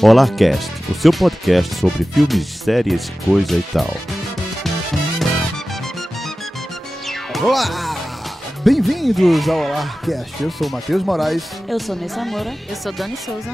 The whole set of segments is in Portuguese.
Olarcast, o seu podcast sobre filmes, séries, coisa e tal. Olá! Bem-vindos ao Olarcast. Eu sou o Matheus Moraes, Eu sou Nessa Moura. Eu sou Dani Souza.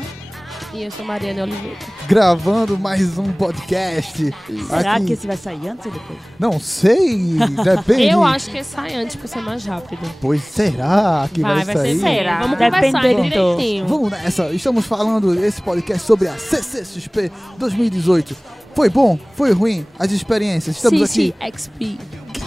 E eu sou Mariana Oliveira. gravando mais um podcast. Será Aqui- que esse vai sair antes ou depois? Não sei, depende. Eu acho que sai antes pra ser mais rápido. Pois será que vai, Vai, vai sair? ser será. Vamos Depende conversar direitinho. Vamos nessa. Estamos falando esse podcast sobre a CCXP 2018. Foi bom? Foi ruim? As experiências. Estamos aqui XP.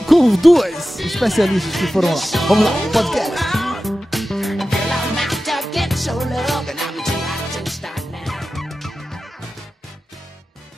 com duas especialistas que foram lá. Vamos lá, podcast.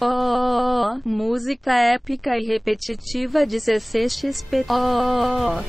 Oh, música épica e repetitiva de CCXP. Oh,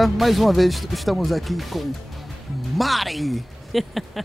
galera, mais uma vez estamos aqui com Mari.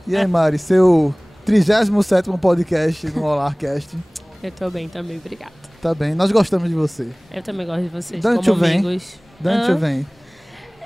E aí, Mari, seu 37 podcast no Olarcast. Eu tô bem também, obrigada. Tá bem, nós gostamos de você. Eu também gosto de vocês Dante como vem. amigos. Dante Ah. vem.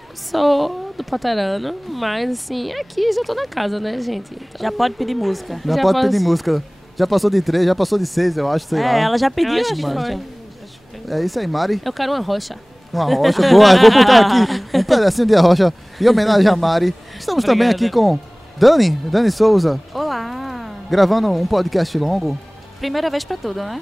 Eu sou do Paterano, mas assim, aqui já tô na casa, né, gente? Então, Já pode pedir música. Já, Já pode posso- pedir música. Já passou de 3, já passou de 6, eu acho, sei é, lá. ela já eu pediu, que acho. foi. já. Acho que foi. É isso aí, Mari. Eu quero uma rocha. Uma rocha. Boa, vou botar aqui um pedacinho de rocha em homenagem a Mari. Estamos também Obrigada. aqui com Dani, Dani Souza, olá. gravando um podcast longo. Primeira vez pra tudo, né?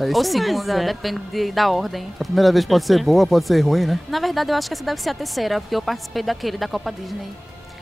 É isso Ou segunda, é. depende de- da ordem. A primeira vez pode ser boa, pode ser ruim, né? Na verdade, eu acho que essa deve ser a terceira, porque eu participei daquele da Copa Disney.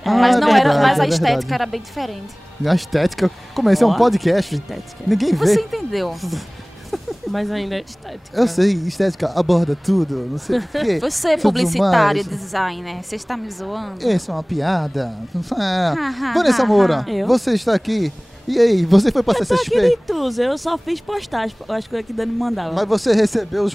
Ah, mas é não era, verdade, mas a é estética verdade. era bem diferente. A estética. Comecei um Ó. podcast. Estética. Ninguém Você vê. entendeu? Mas ainda é estética. Eu sei, estética aborda tudo, não sei o quê. Você é Tudo publicitário, mais. designer, você está me zoando? Isso é uma piada. Ah, Ah, Vanessa Moura, Eu? você está aqui. E aí, você foi pra Eu CCXP? de Tuzo, eu só fiz postagem, as coisas que Dani mandava. Mas você recebeu os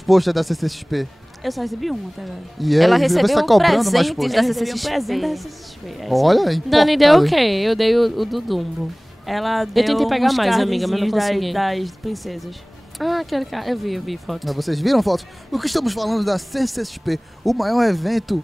posters da CCXP. Eu só recebi uma até agora. E Ela recebeu tá cobrando mais. Da Eu recebi um CCXP. presente da CCXP. é. Olha aí. Dani deu o quê? Eu dei o, o do Dumbo. Ela deu tentei pegar mais, amiga, mas não consegui. Das, das princesas. Ah, aquele cara. Eu vi, eu vi foto. Mas Vocês viram fotos? O que estamos falando da CCXP, o maior evento,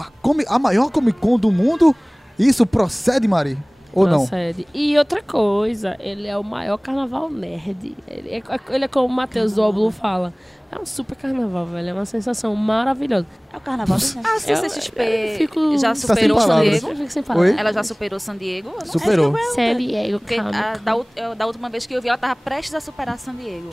a, Comi- a maior Comic Con do mundo. Isso procede, Mari? Ou não? Procede. E outra coisa, ele é o maior carnaval nerd. Ele é, ele é como o Matheus Zoblo fala. É um super carnaval, velho. É uma sensação maravilhosa. É o carnaval do A Eu- CCXP eu fico- já sem superou San. Diego? Eu fico sem. Ela já superou San Diego? Eu não Superou. San Diego Porque a- Con. da, ult- eu- da última vez que eu vi, ela tava prestes a superar San Diego.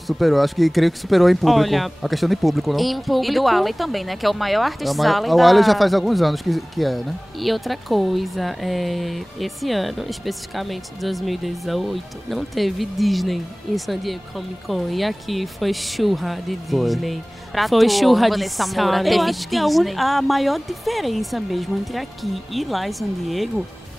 Superou. Acho que creio que superou em público. Olha, a questão de público, não? Em público. E do Alley também, né? Que é o maior A artista Alley o da... Alien já faz alguns anos que, que é, né? E outra coisa, é, esse ano, especificamente 2018, não teve Disney em San Diego Comic Con. E aqui foi churra de Foi. Disney. Pra Foi tu, churra de Vanessa sal, Moura? Eu acho que a, uni- a maior diferença mesmo entre aqui e lá em San Diego,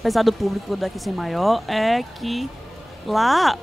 apesar do público daqui ser maior, é que lá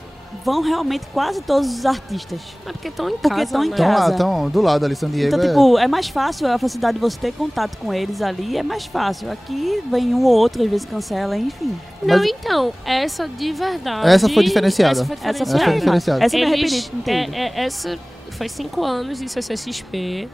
vão realmente quase todos os artistas. É porque estão em Porque casa, tão em né? Estão casa. estão do lado ali, San Diego. então, é- tipo, é mais fácil a facilidade de você ter contato com eles ali, é mais fácil. Aqui vem um ou outro, às vezes cancela, enfim. Não, Mas- então, essa de verdade... Essa foi diferenciada. Essa foi Essa Essa diferenciada. foi foi diferenciada. Essa eu me arrependi, é, é, essa foi cinco anos de CCXP.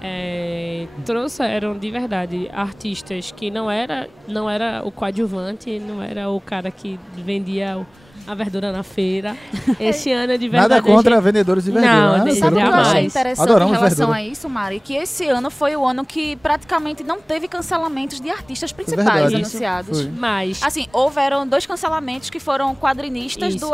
é, trouxeram de verdade artistas que não era não era o coadjuvante, não era o cara que vendia o- a verdura na feira. Esse ano de verdade Nada contra gente- vendedores de verdura, Não, né? Sabe o que eu achei interessante Adoramos em relação verdura. a isso, Mari? Que esse ano foi o ano que praticamente não teve cancelamentos de artistas principais verdade. anunciados. Foi. Mas Assim, houveram dois cancelamentos que foram quadrinistas Isso. do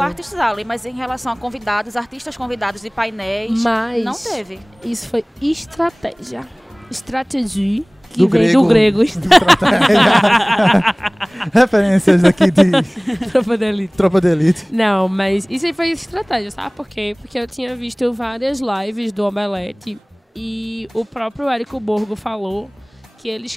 Artists Alley, mas em relação a convidados, artistas convidados de painéis, Mas- não teve. isso foi estratégia. Estratégia que Do vem do grego. Referências aqui de Tropa de elite. Tropa de Elite. Não, mas isso aí foi estratégia, sabe por quê? Porque eu tinha visto várias lives do Omelete e o próprio Érico Borgo falou que eles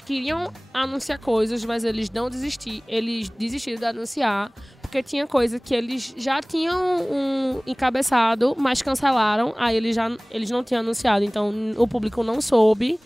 queriam anunciar coisas, mas eles não desistiram. Eles desistiram de anunciar porque tinha coisa que eles já tinham um encabeçado, mas cancelaram. Aí eles já eles não tinham anunciado, então o público não soube.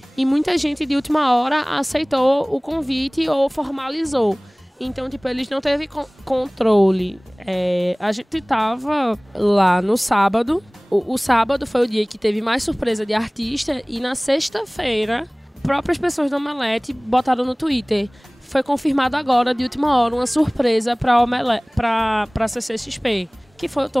E muita gente de última hora aceitou o convite ou formalizou. Então, tipo, eles não teve con- controle. É, a gente tava lá no sábado. O, o sábado foi o dia que teve mais surpresa de artista. E na sexta-feira, próprias pessoas do Omelete botaram no Twitter. Foi confirmado agora, de última hora, uma surpresa pra, Omele pra, pra CCXP. Que foi o Tom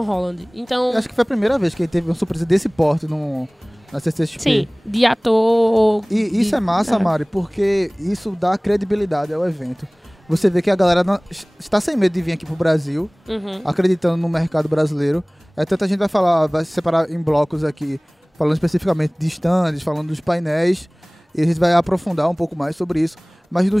Holland. Então, acho que foi a primeira vez que teve uma surpresa desse porte no, na CCXP. sim, de ator... E isso de- é massa. Mari, porque isso dá credibilidade ao evento. Você vê que a galera não- está sem medo de vir aqui pro Brasil, Uhum. acreditando no mercado brasileiro. É tanta gente vai falar, vai se separar em blocos aqui, falando especificamente de stands, falando dos painéis, e a gente vai aprofundar um pouco mais sobre isso. Mas no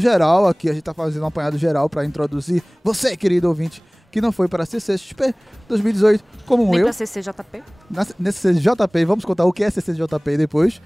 geral, aqui a gente está fazendo um apanhado geral para introduzir você, querido ouvinte, que não foi para a CCXP 2018, como Nem eu pra CCJP. na- nesse CCJP, vamos contar o que é CCJP depois.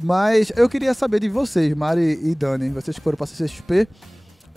Mas eu queria saber de vocês, Mari e Dani, vocês que foram para CCXP,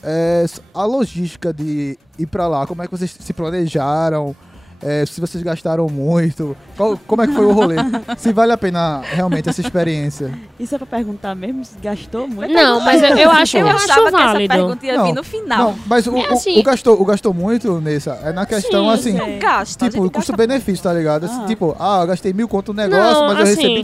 é, a logística de ir para lá, como é que vocês se planejaram, é, se vocês gastaram muito, qual- como é que foi o rolê, se vale a pena realmente essa experiência. Isso é pra perguntar mesmo? Se gastou muito? Não, mas eu, eu acho, eu Eu acho achava que essa válido. pergunta ia Não, vir no final. Não, mas o, É o- assim- o gastou, o gastou muito nessa, é na questão Sim, assim, sim. Gasta. tipo, custo-benefício, tá ligado? Ah. Tipo, ah, eu gastei mil conto no negócio, mas eu assim, recebi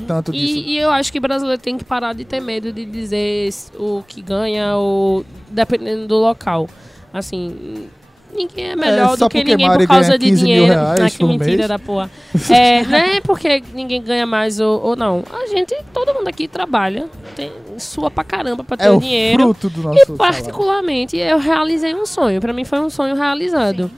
tanto disso. E, e eu acho que o brasileiro tem que parar de ter medo de dizer o que ganha, ou dependendo do local. Assim, ninguém é melhor só do que ninguém Mari por causa de 15 mil dinheiro. Ah, que mentira mês. da porra. É, não é porque ninguém ganha mais ou, ou não. A gente, todo mundo aqui trabalha, tem sua pra caramba pra ter É o dinheiro. fruto do nosso E salário. particularmente eu realizei um sonho. Pra mim foi um sonho realizado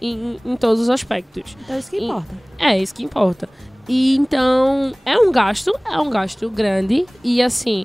em, em todos os aspectos. Então isso que E- importa. É, isso que importa. E então, é um gasto, é um gasto grande. E assim,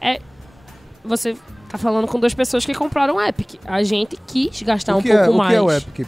é. Você tá falando com duas pessoas que compraram o Epic. A gente quis gastar o um que pouco é, o mais. que é o Epic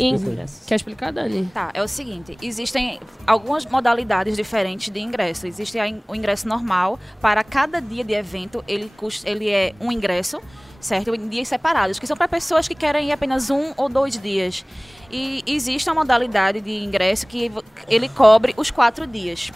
em- esquecer? Quer explicar, Dani? Tá, é o seguinte, existem algumas modalidades diferentes de ingresso. Existe a o ingresso normal, para cada dia de evento, ele, custa, ele é um ingresso, certo? Em dias separados, que são para pessoas que querem ir apenas um ou dois dias. E existe uma modalidade de ingresso que ele cobre os quatro dias.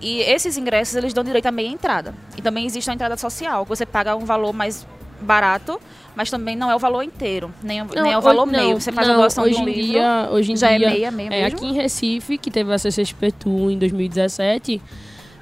E esses ingressos, eles dão direito a meia entrada. E também existe a entrada social, que você paga um valor mais barato, mas também não é o valor inteiro, nem, o- nem é o valor hoje- meio. Você faz não, a doação hoje de um em livro, dia, hoje em já dia, é meia, meia É, mesmo. aqui em Recife, que teve a CCXP Tour em 2017,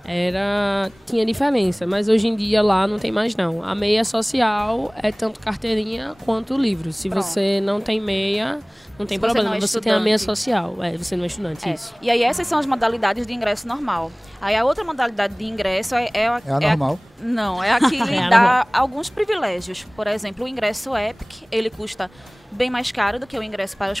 era tinha diferença, mas hoje em dia lá não tem mais não. A meia social é tanto carteirinha quanto livro. Se Pronto. você não tem meia, não tem Se você problema, não é você tem a meia social. É, você não é estudante, É. isso. E aí essas são as modalidades de ingresso normal. Aí a outra modalidade de ingresso é, é, a- É a é a- normal. não, é a que lhe É a dá alguns privilégios. Por exemplo, o ingresso Epic, ele custa bem mais caro do que o ingresso para os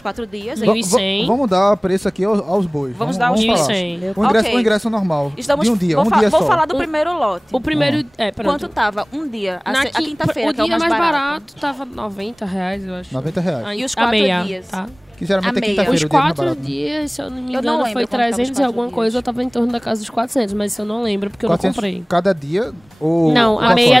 quatro dias. E va- cem. Vamos dar preço aqui aos, aos bois. Vamos dar os falar. 1.100. O ingresso, Ok. o ingresso normal. Estamos, de um dia, vou, um dia vou só. falar do O- primeiro lote. O primeiro. É, pronto. Quanto tava um dia, a, quinta-feira, o é o dia mais, mais barato. barato tava 90 reais, eu acho. 90 reais. A- E os quatro dias? Tá? Que geralmente a é quinta-feira Os quatro né? dias, se eu não me Eu não engano, lembro foi quanto tava os 300 e alguma dias. coisa. Eu tava em torno da casa dos 400, mas isso eu não lembro, porque eu 400 não comprei. cada dia ou Não, o a meia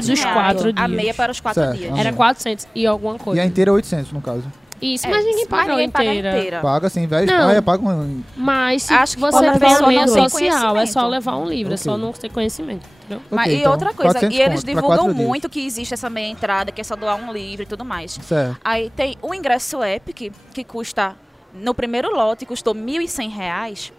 dos quatro A dias. meia para os quatro Certo, dias. a Era meia. 400 e alguma E coisa. a inteira é 800 no caso. Isso, É, mas ninguém paga ninguém a paga inteira. inteira. Paga sim, vai. Não. É, paga um... Mas se Acho que você vê a social, é só levar um livro, é só não ter conhecimento. Entendeu? Mas, e então, outra coisa, 400 e eles divulgam quatro dias. muito que existe essa meia entrada, que é só doar um livro e tudo mais. Certo. Aí tem o ingresso Epic, que custa, no primeiro lote, custou 1.100 reais.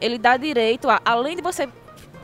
Ele dá direito a, além de você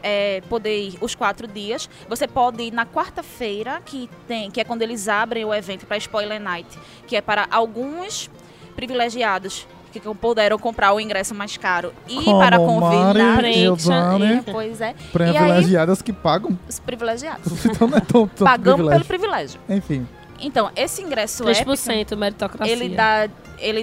é, poder ir os quatro dias, você pode ir na quarta-feira, que tem, que é quando eles abrem o evento para Spoiler Night, que é para alguns privilegiados que puderam comprar o ingresso mais caro e Como para convidar. Giovanni, Pois é, privilegiadas que pagam. os privilegiados. Então não é tão, tão Pagamos pelo privilégio. privilégio. Enfim. Então, esse ingresso Epic, 3% meritocracia. ele, dá, ele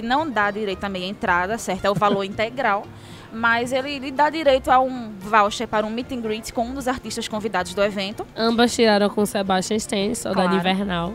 não dá direito também à entrada, certo? É o valor integral. Mas ele lhe dá direito a um voucher para um meet and greet com um dos artistas convidados do evento. Ambas tiraram com Sebastian Stan, saudade Claro. invernal.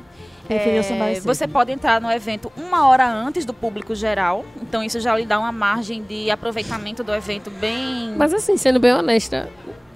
É, cedo. você pode entrar no evento uma hora antes do público geral. Então isso já lhe dá uma margem de aproveitamento do evento bem. Mas assim, sendo bem honesta,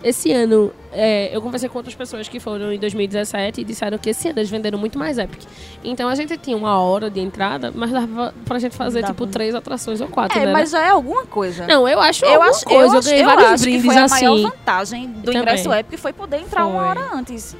esse ano é, eu conversei com outras pessoas que foram em 2017 e disseram que esse ano eles venderam muito mais Epic. Então a gente tinha uma hora de entrada, mas dava pra gente fazer, Dava. tipo, três atrações ou quatro, É, né? mas já é alguma coisa. Não, eu acho eu alguma acho, coisa. Eu, eu acho, ganhei eu vários acho que brindes foi a assim. maior vantagem do Também. ingresso Epic foi poder entrar uma Foi. hora antes.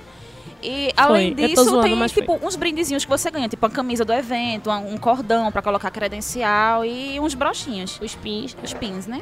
E além Eu tô disso, zoando, tem foi. tipo uns brindezinhos que você ganha, tipo a camisa do evento, um cordão pra colocar credencial e uns brochinhos. Os pins. Os pins, né?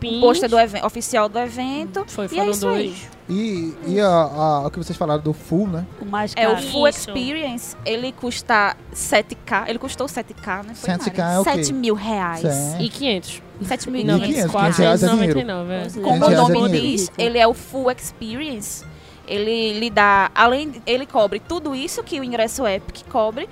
Pins. O pôster do even- oficial do evento. Foi, e foram é isso aí. dois. E, e a, a- o que vocês falaram do full, né? O mais É, o caro. Full Isso. Experience, ele custa 7K. Ele custou 7K, né? Foi 7K Mari? é o quê? 7 mil reais. Certo. E 500. 7 mil E e 500, 500 500 reais é dinheiro. 499, é. Como 500 o é nome diz, ele é o Full Experience. Ele lhe dá, além, ele cobre tudo isso que o ingresso Epic cobre,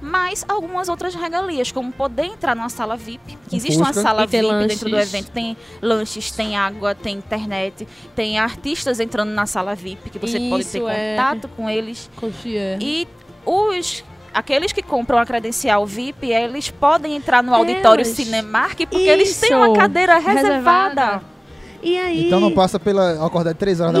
mais algumas outras regalias, como poder entrar numa sala VIP, que existe uma sala VIP dentro do lanches. evento, tem lanches, tem água, tem internet, tem artistas entrando na sala VIP, que você pode ter Isso, é. contato com eles. Confia. E os aqueles que compram a credencial VIP, eles podem entrar no auditório Elas. Cinemark porque eles têm Isso. uma cadeira reservada. Reservada. E aí... Então não passa pela acordar de 3 horas da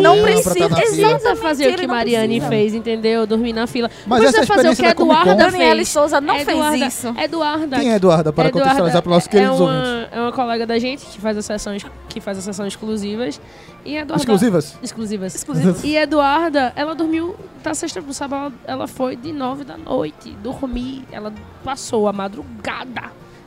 Não manhã pra precisa, estar na Não fila. precisa fazer o que Mariane precisa. fez, entendeu? Dormir na fila. Mas não essa precisa fazer o que Con- Eduarda Daniela fez. Souza não Eduarda, fez isso. Eduarda, Quem é Eduarda, para Eduarda contextualizar para nossos é queridos ouvintes? uma, é uma colega da gente que faz as sessões, que faz as sessões exclusivas. E Eduarda, Exclusivas? Exclusivas. Exclusivo. E Eduarda, ela dormiu da sexta pro sábado, ela, ela foi de nove da noite, dormir. Ela passou a madrugada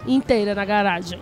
inteira na garagem.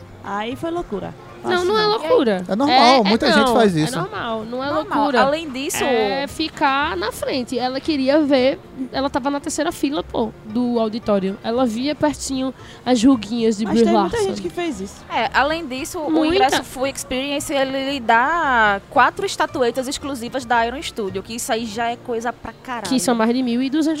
Aí foi loucura. Não, não é loucura. É normal, muita gente não, faz isso. É normal, não é Normal. loucura. Além disso, é ficar na frente. Ela queria ver. Ela tava na terceira fila, pô, do auditório. Ela via pertinho as ruguinhas de Mas Brie tem muita gente que fez isso. é, além disso, o Muita. ingresso Full Experience ele lhe dá quatro estatuetas exclusivas da Iron Studio, que isso aí já é coisa pra caralho. Que são mais de 1.200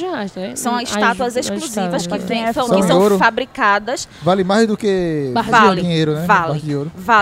reais, né? São As- estátuas as exclusivas que, estátuas. vem, São que são fabricadas. Vale mais do que vale. dinheiro, né? Vale. Barra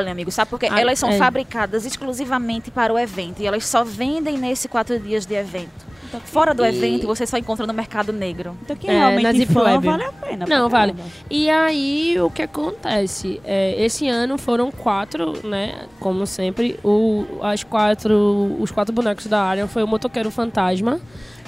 Vale, amigo, sabe? Porque Ah, elas são é. fabricadas exclusivamente para o evento e elas só vendem nesse quatro dias de evento. Fora do E- evento, você só encontra no mercado negro. Então quem É, realmente fã vale a pena. Não, pra vale. caramba. E aí, o que acontece? É, esse ano foram quatro, né? Como sempre, o, as quatro, os quatro bonecos da área foi o motoqueiro fantasma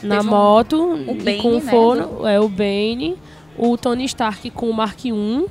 na um- moto o e Bane, com o né, forno, é o Bane, o Tony Stark com o Mark I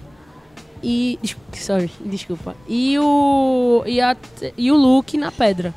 e sorry, desculpa. E o e, a, e o Luke na pedra.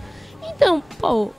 Então, pô,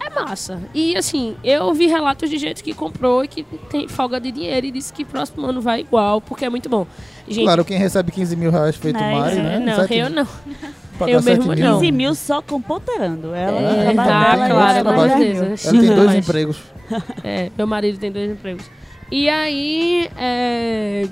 é massa. E assim, eu vi relatos de gente que comprou e que tem folga de dinheiro e disse que próximo ano vai igual, porque é muito bom. Gente, Claro, quem recebe 15 mil reais feito Não, Mari, né? é, não, Sete- eu não. pagar eu mesmo mil. não. 15 mil só com ponteirando. Ela É, trabalha então, dela, tem ela outro ganha trabalho. 10 Deus. mil. Ela tem dois Mas- empregos. É, meu marido tem dois empregos. E aí, é,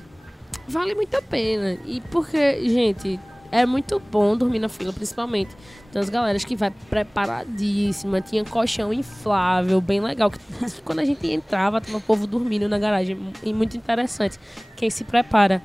vale muito a pena. E porque, gente, é muito bom dormir na fila, principalmente. Tem as galeras que vai preparadíssima, tinha colchão inflável, bem legal. Que, que quando a gente entrava, tava o povo dormindo na garagem. E muito interessante. Quem se prepara.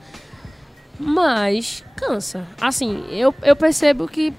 Mas cansa. Assim, eu, eu percebo que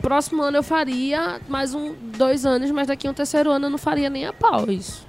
próximo ano eu faria mais um, dois anos, mas daqui a um terceiro ano eu não faria nem a pau isso.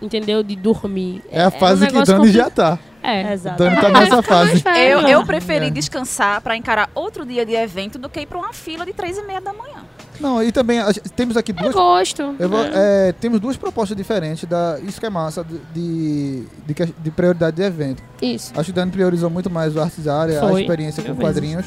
Entendeu? De dormir. É a um fase que negócio Dani compli- já tá. É. Exato. Dani tá É, nessa fase. Eu, eu preferi É. descansar para encarar outro dia de evento do que ir para uma fila de três e meia da manhã. Não, e também a temos aqui É duas gosto. Eu vou- né? é, temos duas propostas diferentes da isso que é massa de, de, de prioridade de evento. Isso. Acho que o Dani priorizou muito mais o Artes Área, a experiência com mil vezes. quadrinhos.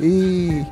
E,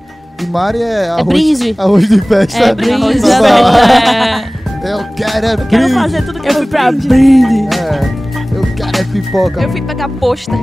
e Mari é arroz, brinde. arroz de festa. É brinde. Pra falar. É. Eu quero é Quero brinde. fazer tudo que Eu fui pra brinde. brinde. É, eu quero é pipoca. Eu fui pegar pôster.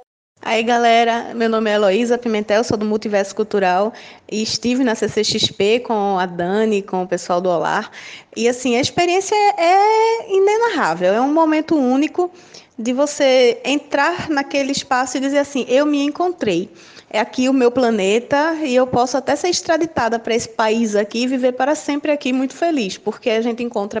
Aí galera, meu nome é Heloísa Pimentel, sou do Multiverso Cultural e estive na CCXP com a Dani, com o pessoal do Olar. E assim, a experiência é inenarrável, é um momento único de você entrar naquele espaço e dizer assim: eu me encontrei. É aqui o meu planeta e eu posso até ser extraditada para esse país aqui e viver para sempre aqui muito feliz, porque a gente encontra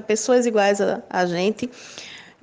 pessoas iguais a, a gente,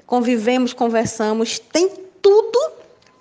convivemos, conversamos, tem tudo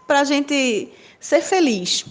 para a gente ser feliz.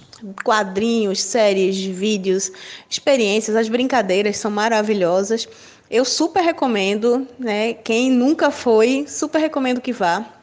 Quadrinhos, séries, vídeos, experiências, as brincadeiras são maravilhosas. Eu super recomendo, né? Quem nunca foi, super recomendo que vá.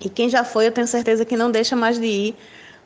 E quem já foi, eu tenho certeza que não deixa mais de ir,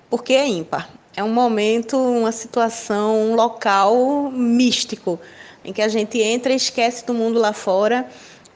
porque é ímpar. É um momento, uma situação, um local místico, em que a gente entra e esquece do mundo lá fora.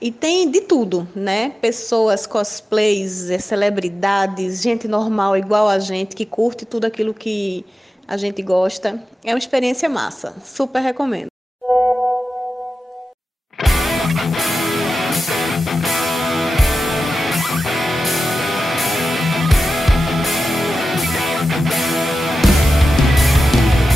E tem de tudo, né? Pessoas, cosplays, eh, celebridades, gente normal igual a gente, que curte tudo aquilo que a gente gosta. É uma experiência massa. Super recomendo.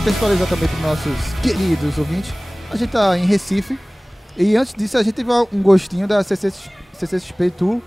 Contextualizar também para os nossos queridos ouvintes, a gente tá em Recife. E antes disso, a gente teve um gostinho da CC, CCXP Tour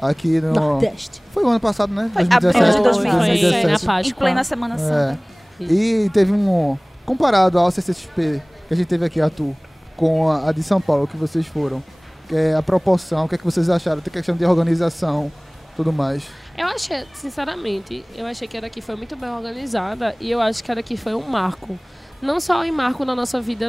aqui no. Nordeste. Foi o ano passado, né? Foi abril de 2017. Foi na Páscoa. Em plena Semana É. Santa. E teve um. Comparado ao CCXP que a gente teve aqui, a Tour, com a, a de São Paulo, que vocês foram. Que é a proporção, o que, é que vocês acharam? Tem questão de organização, tudo mais. Eu achei, sinceramente, eu achei que a daqui foi muito bem organizada e eu acho que a daqui foi um marco. Não só um marco na nossa vida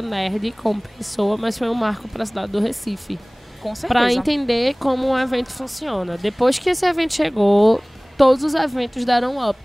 nerd como pessoa, mas foi um marco para a cidade do Recife. Com certeza. Para entender como um evento funciona. Depois que esse evento chegou, todos os eventos deram up.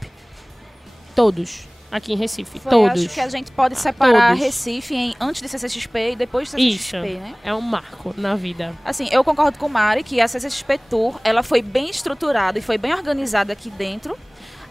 Todos. Aqui em Recife. Foi, todos. Acho que a gente pode separar Todos. Recife em antes de CCXP e depois de Isso. CCXP, né? É um marco na vida. Assim, eu concordo com o Mari que a CCXP Tour, ela foi bem estruturada e foi bem organizada aqui dentro.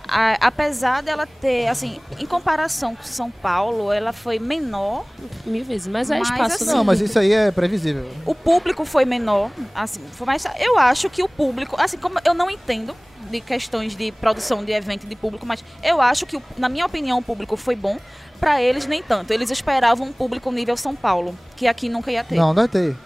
A- apesar dela ter, assim, em comparação com São Paulo, ela foi menor. Mil vezes. Mas é Mas, espaço. assim, Não, mas isso aí é previsível. O público foi menor, assim, foi mais, eu acho que o público, assim, como eu não entendo de questões de produção de evento de público, mas eu acho que, na minha opinião, o público foi bom. Pra eles, nem tanto. Eles esperavam um público nível São Paulo, que aqui nunca ia ter. Não, deve ter.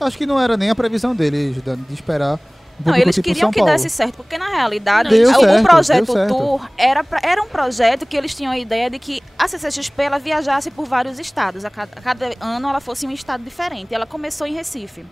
Acho que não era nem a previsão deles, Dani, de esperar Não, eles tipo queriam São que Paulo. desse certo, porque na realidade Deu o, certo, projeto. Tour era, pra- era um projeto que eles tinham a ideia de que a CCXP ela viajasse por vários estados. A cada, a cada ano ela fosse em um estado diferente. Ela começou em Recife.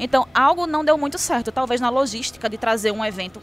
Então, algo não deu muito certo, talvez na logística de trazer um evento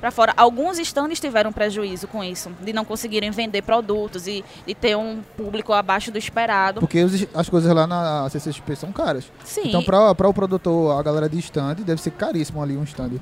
para fora. Alguns stands tiveram prejuízo com isso, de não conseguirem vender produtos e de ter um público abaixo do esperado. Porque os- as coisas lá na CCXP são caras. Sim. Então, pra, pra o produtor, a galera de stand, deve ser caríssimo ali um stand.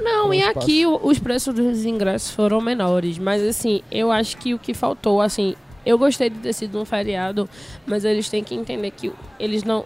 Não, e espaço. aqui o- os preços dos ingressos foram menores. Mas assim, eu acho que o que faltou, assim, eu gostei de ter sido um feriado, mas eles têm que entender que eles não,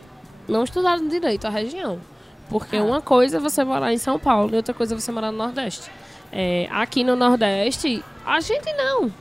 não estudaram direito a região. Porque Ah. uma coisa é você morar em São Paulo e outra coisa é você morar no Nordeste. É, aqui no Nordeste, a gente não,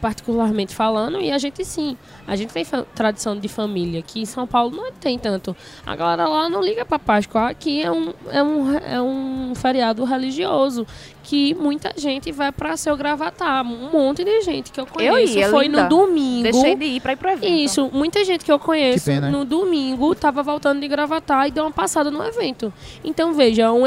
particularmente falando, e a gente sim. A gente tem tradição de família, que em São Paulo não tem tanto. A galera lá não liga pra Páscoa. Aqui é um, é um, é um feriado religioso que muita gente vai pra seu gravatar. Um monte de gente que eu conheço ia, foi linda. no domingo. Deixei de ir para ir pro evento. Isso, muita gente que eu conheço Que pena, no domingo tava voltando de gravatar e deu uma passada no evento. Então, veja, um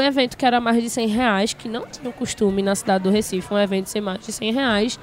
evento que era mais de 100 reais, que não tinha o costume na cidade do Recife, um evento ser mais de 100 reais,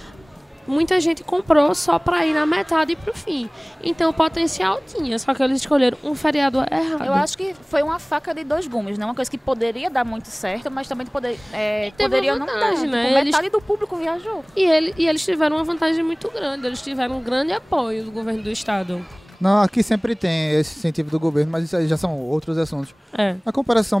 muita gente comprou só pra ir na metade e pro fim. Então, o potencial tinha, só que eles escolheram um feriado errado. Eu acho que foi uma faca de dois gumes, né? Uma coisa que poderia dar muito certo, mas também poder, é, poderia uma não dar. vantagem, né? Tipo, Eles- Metade do público viajou. E, ele, e eles tiveram uma vantagem muito grande, eles tiveram um grande apoio do governo do estado. Não, aqui sempre tem esse incentivo do governo, mas isso aí já são outros assuntos. É. A comparação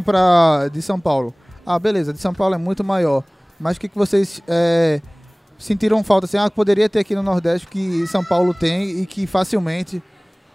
pra, de São Paulo. Ah, beleza, de São Paulo é muito maior. Mas o que, que vocês é, sentiram falta? Assim, ah, poderia ter aqui no Nordeste que São Paulo tem e que facilmente.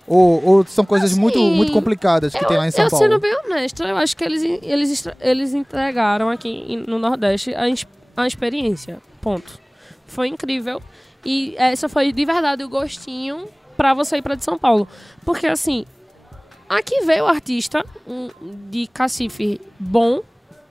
Ou, ou são coisas Assim, muito, muito complicadas que tem lá em São eu Paulo? sendo bem honesta, eu acho que eles, eles, eles entregaram aqui no Nordeste a, a experiência. Ponto. Foi incrível. E essa foi de verdade o gostinho pra você ir pra de São Paulo. Porque assim, aqui veio o artista um, de cacife bom,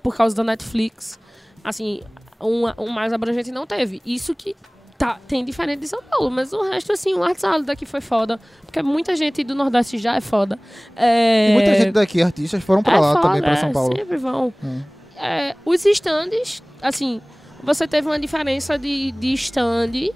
por causa da Netflix. Assim, um, um mais abrangente não teve. Isso que tá, tem diferente de São Paulo. Mas o resto, assim, o artesano daqui foi foda. Porque muita gente do Nordeste já é foda. É, muita gente daqui, artistas, foram pra é lá foda, também, pra é, São Paulo. Sempre vão. Hum. É, os stands, assim, você teve uma diferença de, de stand.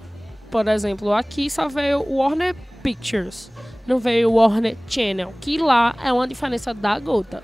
Por exemplo, aqui só veio o Warner Pictures. Não veio o Warner Channel. Que lá é uma diferença da gota.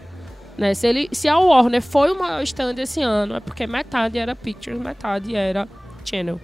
Né? Se, ele, se a Warner foi o maior stand esse ano, é porque metade era Pictures, metade era Channel.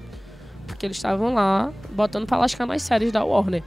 Porque eles estavam lá botando pra lascar nas séries da Warner.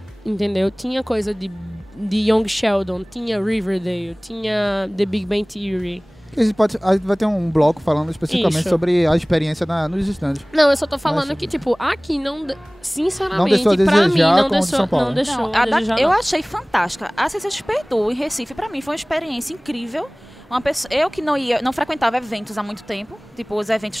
Entendeu? Tinha coisa de, de Young Sheldon, tinha Riverdale, tinha The Big Bang Theory. A gente, pode, a gente vai ter um bloco falando especificamente Isso. sobre a experiência na, nos estandes. Não, eu só tô falando Mas- que, tipo, aqui não. de- Sinceramente, Não deixou a pra mim, desejar não de deixou, São Paulo. não deixou Não, a da- desejar, eu achei fantástica. A CCXP do em Recife, pra mim, foi uma experiência incrível. Uma pessoa, eu que não ia, não frequentava eventos há muito tempo, tipo os eventos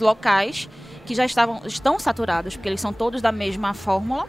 locais, que já estavam estão saturados, porque eles são todos da mesma fórmula.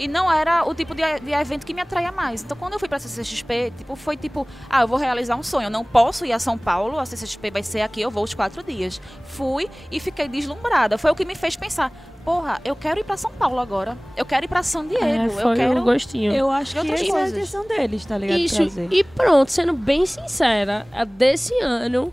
E não era o tipo de, de evento que me atraía mais. Então, quando eu fui pra CCXP, tipo, foi tipo, ah, eu vou realizar um sonho. Eu não posso ir a São Paulo, a CCXP vai ser aqui, eu vou os quatro dias. Fui e fiquei deslumbrada. Foi o que me fez pensar, porra, eu quero ir pra São Paulo agora. Eu quero ir pra San Diego. É, eu quero o gostinho. Eu acho que essa é a intenção deles, tá ligado? Isso, Trazer. e pronto, sendo bem sincera, desse ano,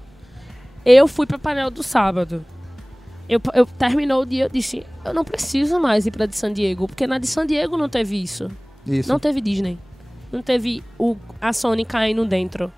eu fui pra painel do sábado. Eu, eu terminou o dia, eu disse, eu não preciso mais ir pra de San Diego, porque na de San Diego não teve isso. Isso. Não teve Disney. Não teve o, a Sony caindo dentro.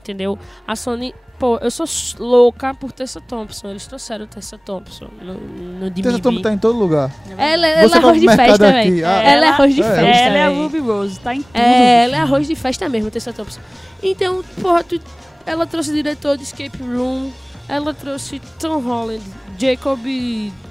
Entendeu? A Sony. Pô, eu sou louca por Tessa Thompson. Eles trouxeram Tessa Thompson no, no Tessa. Thompson tá em todo lugar. Ela, ela é arroz de festa, velho. ah. Ela é arroz de É. festa. Ela é a. Ruby Rose, tá em tudo. É, ela é arroz de festa mesmo, Tessa Thompson. Então, porra, tu- ela trouxe diretor de Escape Room, ela trouxe Tom Holland, Jacob,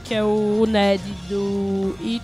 que é o Ned do. E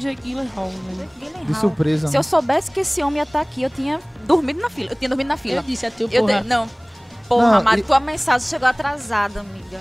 Jake Gyllenhaal, né? De surpresa. Se eu soubesse que esse homem ia estar aqui, eu tinha dormido na fila. Eu tinha dormido na Eu fila. disse a tu, Eu porra. de- Não. Porra, Não, Mari, e- tua mensagem chegou atrasada, amiga.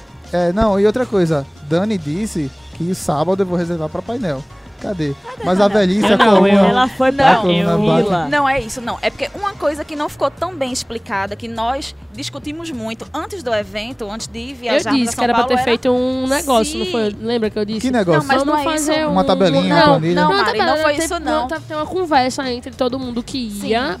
É, não, e outra coisa. Dani disse que sábado eu vou reservar pra painel. Cadê? Mas a velhice, Eu a não, coluna... eu- Ela foi Não, pra eu-. Não é isso, não. É porque uma coisa que não ficou tão bem explicada, que nós discutimos muito antes do evento, antes de Eu viajar pra disse São que era pra Paulo, ter feito um negócio, não Sim. foi? Lembra que eu disse? Que negócio? Não, mas Vamos não é fazer isso. um... Uma tabelinha, uma não, planilha? Não, Não, Mari, não foi isso, não. Ter ter uma conversa entre todo mundo que ia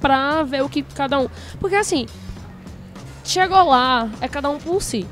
pra ver o que cada um... Porque assim, chegou lá, é cada um por si.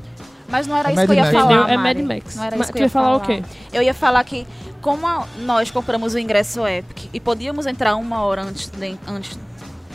Mas não era É isso Mad que eu ia Max. falar, Entendeu? É. Mad Max. Não era Mas isso tu que eu ia falar o quê? Eu ia falar que, como a- nós compramos o ingresso Epic e podíamos entrar uma hora antes, de- antes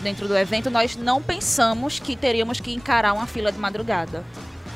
dentro do evento, nós não pensamos que teríamos que encarar uma fila de madrugada.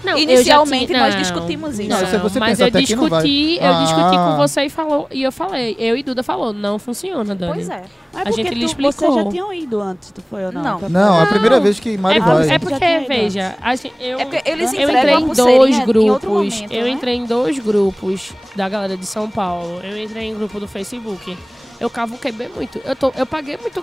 Não, eu já Inicialmente, tinha- nós não, discutimos isso. Não, você mas pensa eu que discuti, eu discuti Ah. com você e falou, e eu falei, eu e Duda falou, não funciona, Dani. Pois é. Mas A porque gente lhe tu, explicou. Vocês já tinham ido antes, tu foi ou não? Não. Não, é a primeira vez que Mari É, vai. é porque, veja, a gente, eu, É porque eles eu entrei em dois em outro grupos. momento, eu né? entrei em dois grupos da galera de São Paulo. Eu entrei em grupo do Facebook. Eu cavuquei bem muito. Eu, tô, eu paguei muito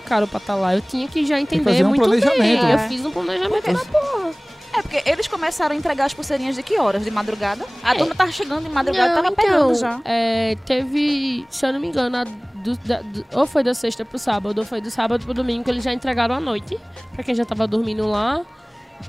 caro pra estar lá. Eu tinha que já entender fazer um muito planejamento, bem. né? Eu fiz um planejamento da porra. É porque eles começaram a entregar as pulseirinhas de que horas? De madrugada? A É. turma tava chegando de madrugada, Não, tava então, pegando já. é, teve, se eu não me engano, a do- da- do- ou foi da sexta pro sábado, ou foi do sábado pro domingo, que eles já entregaram à noite, pra quem já tava dormindo lá.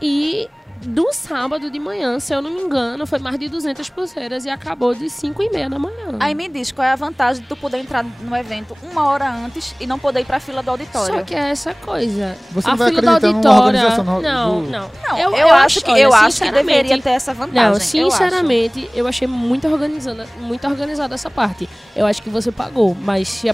E do sábado de manhã, se eu não me engano, foi mais de 200 pulseiras e acabou de 5 e meia da manhã. Aí me diz qual é a vantagem de tu poder entrar no evento uma hora antes e não poder ir pra fila do auditório. Só que é essa coisa. Você a não vai fila auditória. organização no- Não, do- não. Não, Eu- eu, eu acho acho- que, olha, eu acho que deveria ter essa vantagem. Não, eu sinceramente, eu, achei muito organizada, muito organizada essa parte. Eu acho que você pagou, mas se a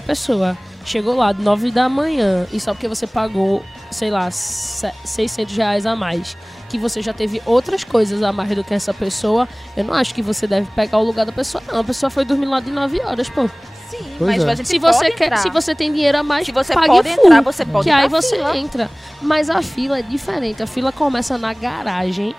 pessoa chegou lá 9 da manhã e só porque você pagou, sei lá, se- 600 reais a mais, que você já teve outras coisas a mais do que essa pessoa, eu não acho que você deve pegar o lugar da pessoa, não. A pessoa foi dormir lá de 9 horas, pô. Sim, Pois mas é. a gente Se pode você quer, entrar. se você tem dinheiro a mais, Se você pague pode full. entrar, você pode que aí você fila. entra. Mas a fila é diferente. A fila começa na garagem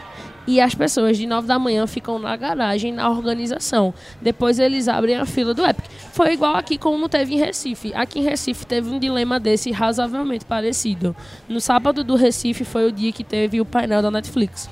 e as pessoas de 9 da manhã ficam na garagem, na organização. Depois eles abrem a fila do Epic. Foi igual aqui como teve em Recife. Aqui em Recife teve um dilema desse razoavelmente parecido. No sábado do Recife foi o dia que teve o painel da Netflix.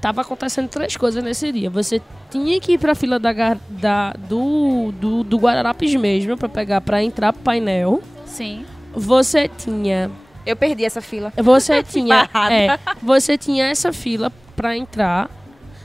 Tava acontecendo três coisas nesse dia. Você tinha que ir pra fila da, da- do, do, do Guararapes mesmo pra pegar para entrar pro painel. Sim. Você tinha Eu perdi essa fila. você tinha, é, você tinha essa fila pra entrar.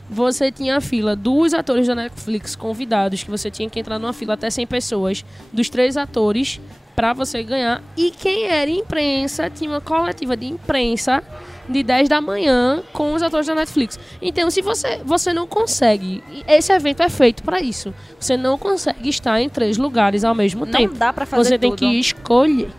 Você tinha a fila dos atores da Netflix convidados, que você tinha que entrar numa fila até 100 pessoas, dos três atores, pra você ganhar. E quem era imprensa, tinha uma coletiva de imprensa de 10 da manhã com os atores da Netflix. Então, se você, você não consegue, e esse evento é feito pra isso. Você não consegue estar em três lugares ao mesmo Não tempo. dá pra fazer Você tem tudo. que escolher.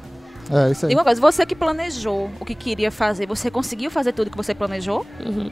É, isso aí. Diga uma coisa, você que planejou o que queria fazer, você conseguiu fazer tudo que você planejou? Uhum.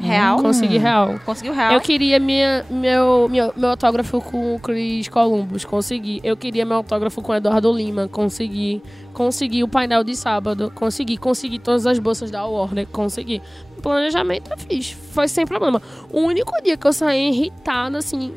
Real? Consegui real. Conseguiu real? Eu queria minha, meu, meu, meu autógrafo com o Chris Columbus, consegui. Eu queria meu autógrafo com o Eduardo Lima, consegui. Consegui o painel de sábado, consegui. Consegui todas as bolsas da Warner, consegui. O planejamento eu fiz, foi sem problema. O único dia que eu saí irritada, assim,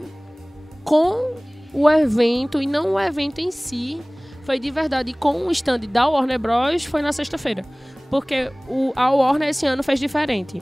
com o evento, e não o evento em si, foi de verdade com o stand da Warner Bros. foi na sexta-feira. Porque o, a Warner esse ano fez diferente.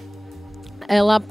Ela,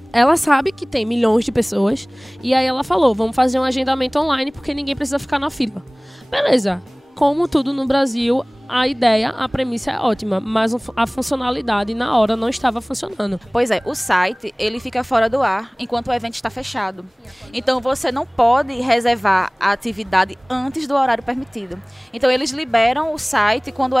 ela sabe que tem milhões de pessoas. E aí ela falou: vamos fazer um agendamento online porque ninguém precisa ficar na fila. Beleza. Como tudo no Brasil, a ideia, a premissa é ótima, mas a funcionalidade na hora não estava funcionando. Pois é, o site ele fica fora do ar enquanto o evento está fechado. Então você não pode reservar a atividade antes do horário permitido. Então eles liberam o site quando o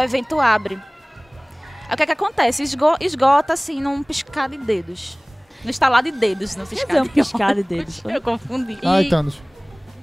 evento abre. Aí O que é que acontece? Esgo- esgota assim num piscar de dedos. No estalar de dedos, no Quer piscar um de piscar de dedos. foi? Eu confundi. Ai, Thanos.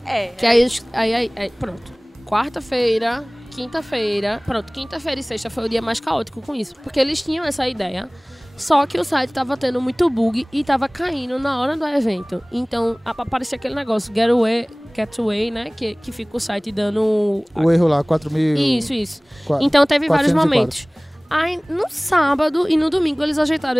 É, Que aí, aí, aí, aí pronto. Quarta-feira, quinta-feira. Pronto, quinta-feira e sexta foi o dia mais caótico com isso. Porque eles tinham essa ideia. Só que o site tava tendo muito bug e tava caindo na hora do evento. Então, aparecia aquele negócio, getaway, getaway, né? Que, que fica o site dando. O erro lá, 4 mil. Isso, isso. qua- Então teve vários 404. momentos. Aí, no sábado e no domingo eles ajeitaram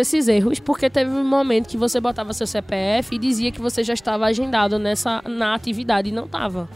esses erros, porque teve um momento que você botava seu CPF e dizia que você já estava agendado nessa na atividade e não estava.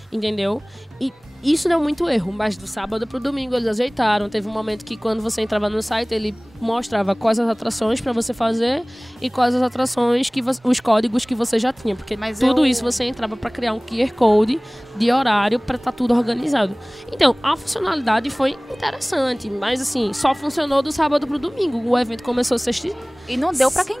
Entendeu? E isso deu muito erro, mas do sábado pro domingo eles ajeitaram. Teve um momento que quando você entrava no site, ele mostrava quais as atrações para você fazer e quais as atrações que os códigos que você já tinha, porque Mas tudo eu- isso você entrava para criar um QR code de horário para estar tudo organizado. Então, a funcionalidade foi interessante, mas assim, só funcionou do sábado pro domingo. O evento começou sexta e não deu pra quem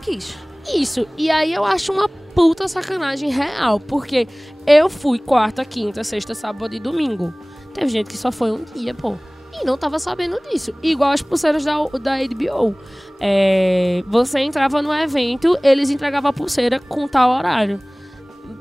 quis. isso. E aí eu acho uma puta sacanagem real. Porque eu fui quarta, quinta, sexta, sábado e domingo. Teve gente que só foi um dia, pô. E não tava sabendo disso. Igual as pulseiras da, da HBO. É, você entrava no evento, eles entregavam a pulseira com tal horário.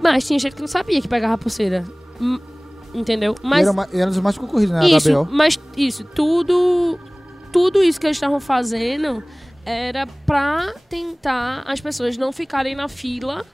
Mas tinha gente que não sabia que pegava a pulseira. Hum, Entendeu? Mas era, era dos mais concorridos, né? isso, Da BO. mas isso, tudo, tudo isso que eles estavam fazendo era pra tentar as pessoas não ficarem na fila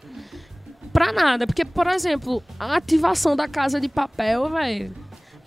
pra nada. Porque, por exemplo, a ativação da casa de papel, velho,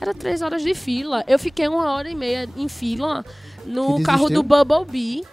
era três horas de fila. Eu fiquei uma hora e meia em fila no carro do Bumblebee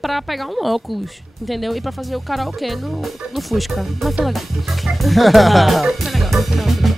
pra pegar um óculos, entendeu? E pra fazer o karaokê no, no Fusca. Mas foi legal. foi legal, foi legal, foi legal.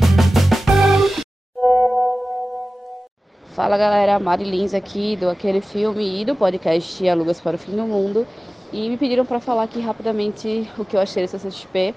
Fala galera, Mari Lins aqui do Aquele Filme e do podcast Alugas para o Fim do Mundo. E me pediram para falar aqui rapidamente o que eu achei dessa CXP.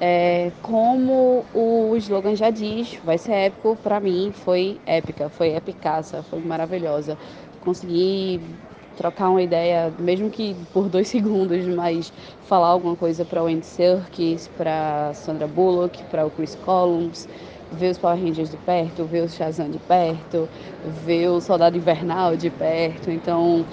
É, como o slogan já diz, vai ser épico, para mim foi épica, foi epicaça, foi maravilhosa. Consegui trocar uma ideia, mesmo que por dois segundos, mas falar alguma coisa para o Andy Serkis, para Sandra Bullock, para o Chris Columbus, ver os Power Rangers de perto, ver o Shazam de perto, ver o Soldado Invernal de perto. Então,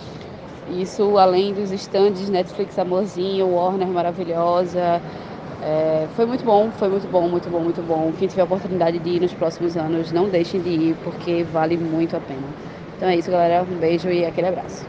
isso além dos stands Netflix Amorzinho, Warner maravilhosa. É, foi muito bom, foi muito bom, muito bom, muito bom. Quem tiver a oportunidade de ir nos próximos anos, não deixem de ir, porque vale muito a pena. Então é isso, galera. Um beijo e aquele abraço.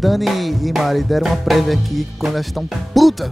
Dani e Mari deram uma prévia aqui quando elas estão puta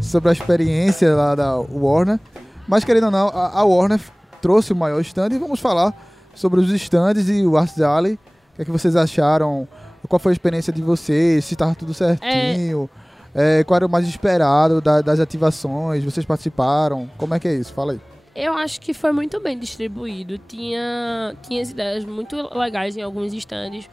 sobre a experiência lá da Warner. Mas querendo ou não, a, Warner trouxe o maior stand e vamos falar sobre os stands e o Arts Alley. O que, é que vocês acharam? Qual foi a experiência de vocês? Se estava tudo certinho? É, qual era o mais esperado da- das ativações? Vocês participaram? Como é que é isso? Fala aí. Eu acho que foi muito bem distribuído. Tinha, tinha as ideias muito legais em alguns stands.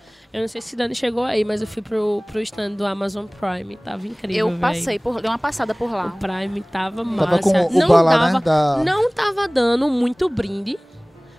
Eu não sei se Dani chegou aí, mas eu fui pro, pro stand do Amazon Prime. Tava incrível. Eu passei, por, dei uma passada por lá. O Prime tava massa. Tava com o não, bala, tava, né? Da... não tava dando muito brinde,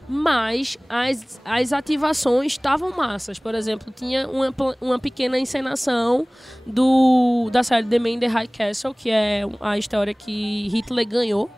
mas as, as ativações estavam massas. Por exemplo, tinha uma, uma pequena encenação do, da série The Man in the High Castle, que é a história que Hitler ganhou.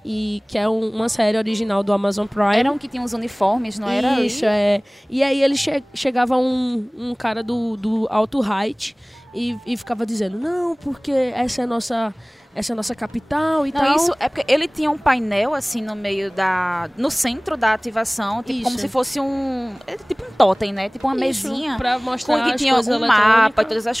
E que é um- uma série original do Amazon Prime. Era um que tinha uns uniformes, não era? Isso, é. E aí ele che chegava um, um cara do, do Alto Height e, e ficava dizendo, não, porque essa é a nossa essa é a nossa capital e Não, tal. isso é porque ele tinha um painel assim no meio da. no centro da ativação, tipo, como se fosse um. é tipo um totem, né? Tipo uma Isso, mesinha. pra Com mostrar que as tinha um mapa e todas as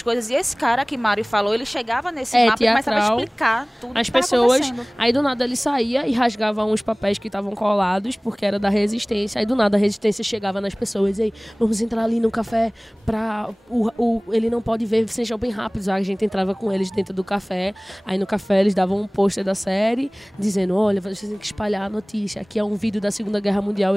coisas. E esse cara que Mário falou, ele chegava nesse É, mapa e começava a teatral. explicar tudo As que pessoas, aí do nada ele saía e rasgava uns papéis que estavam colados, porque era da resistência. Aí do nada a resistência chegava nas pessoas, e aí, vamos entrar ali no café pra. O, o, ele não pode ver, sejam bem rápidos. Aí a gente entrava com eles dentro do café. Aí no café eles davam um pôster da série, dizendo: olha, vocês têm que espalhar a notícia. Aqui é um vídeo da Segunda Guerra Mundial.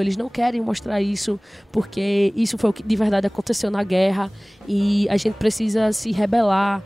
Eles não querem mostrar isso, porque isso foi o que de verdade aconteceu na guerra. E a gente precisa se rebelar.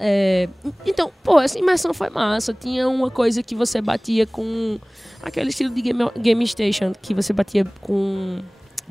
É, Então, pô, essa imersão foi massa. Tinha uma coisa que você batia com aquele estilo de game, game station, que você batia com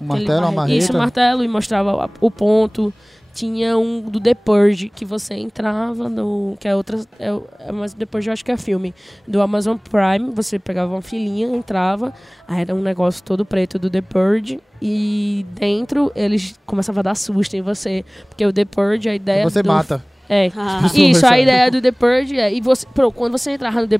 Um aquele martelo, uma marreta. Isso, martelo e mostrava o ponto. Tinha um do The Purge que você entrava no. Que é outra. É, o- é, mas The Purge eu acho que é filme. Do Amazon Prime. Você pegava uma filinha, entrava. Aí era um negócio todo preto do The Purge. E dentro eles começavam a dar susto em você. Porque o The Purge, a ideia. Você do, mata. É. Ah, Isso, a ideia do The Purge é. E você, pô, quando você entrava no The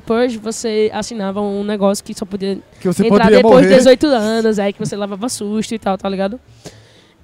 Purge, você assinava um negócio que só podia Que você entrar depois de morrer. 18 anos, aí que você levava susto e tal, tá ligado?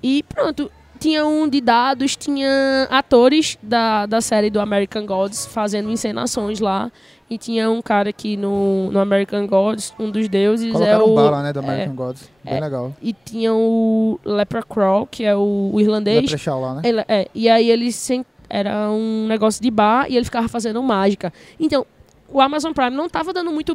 E pronto. Tinha um de dados, tinha atores da, da série do American Gods fazendo encenações lá. E tinha um cara aqui no, no American Gods, um dos deuses. Colocaram é um o, bala, né, do American Gods. Bem é. legal. E tinha o Leprechaun, que é o, o irlandês. Leprechaun lá, né? Ele- é, e aí ele sem- era um negócio de bar e ele ficava fazendo mágica. Então, o Amazon Prime não tava dando muito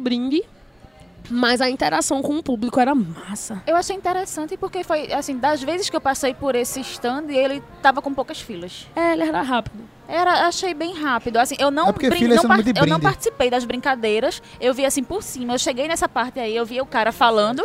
brinde, mas a interação com o público era massa. Eu achei interessante porque foi, assim, das vezes que eu passei por esse stand, ele tava com poucas filas. É, ele era rápido. Era, achei bem rápido. Assim, eu não, É brin- é não, de eu não participei das brincadeiras. Eu vi assim por cima. Eu cheguei nessa parte aí, eu vi o cara falando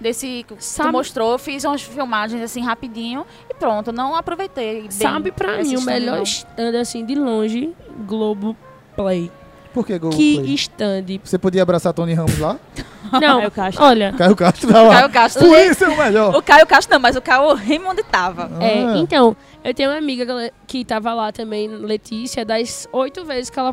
desse que Sabe- tu mostrou, fiz umas filmagens assim rapidinho e pronto, não aproveitei. bem Sabe pra esse mim o melhor stand assim de longe, Globo Play. Por que Google que Play? stand? Você podia abraçar Tony Ramos lá? Não, Caio Castro. olha, Caio Castro tá lá. Caio Castro. Por isso é o melhor. O Caio Castro não, mas o Caio Raymond tava. É, Ah. então, eu tenho uma amiga que tava lá também, Letícia, das oito vezes que ela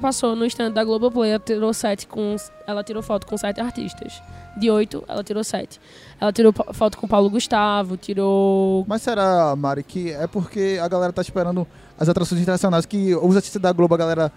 passou no stand da Globoplay, ela tirou sete com. Ela tirou foto com sete artistas. De oito, ela tirou sete. Ela tirou foto com Paulo Gustavo, tirou. Mas será, Mari, que é porque a galera tá esperando as atrações internacionais que os artistas da Globo, a galera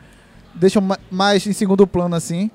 deixam ma- mais em segundo plano assim?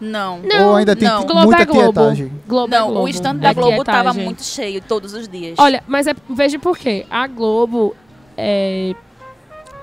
Não. Não, Ou ainda tem não. Globo muita é Globo. quietagem? Globo é Não, Globo. o stand É da Globo tava quietagem. muito cheio todos os dias. Olha, mas é, veja por quê. A Globo é.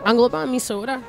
A Globo é uma emissora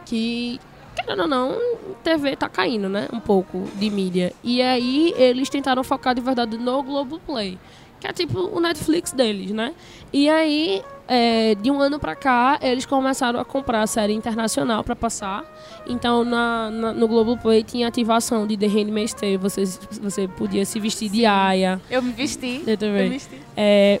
que, querendo ou não, TV tá caindo, né? Um pouco de mídia. E aí eles tentaram focar de verdade no Globoplay. Que é tipo o Netflix deles, né? E aí, é, de um ano pra cá, eles começaram a comprar série internacional pra passar. Então, na, na- no Globoplay tinha ativação de The Handmaid's Tale. Você, você podia se vestir de Aya. Eu me vesti. Eu também. Eu me vesti. É,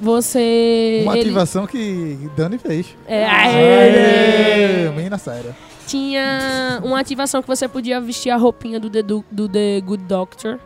você. Uma ele- ativação que Dani fez. É, Aê, menina séria. tinha uma ativação que você podia vestir a roupinha do The, do, do The Good Doctor,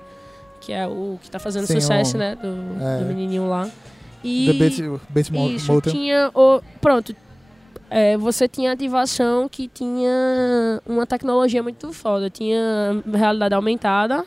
que é o que tá fazendo Sim, sucesso, o- né? Do, é. do menininho lá. E The Bates, Bates isso, tinha o. Pronto. É, você tinha ativação que tinha uma tecnologia muito foda. Tinha realidade aumentada,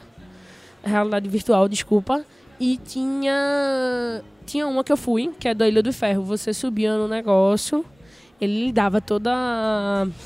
realidade virtual, desculpa. E tinha. Tinha uma que eu fui, que é da Ilha do Ferro. Você subia no negócio, ele dava toda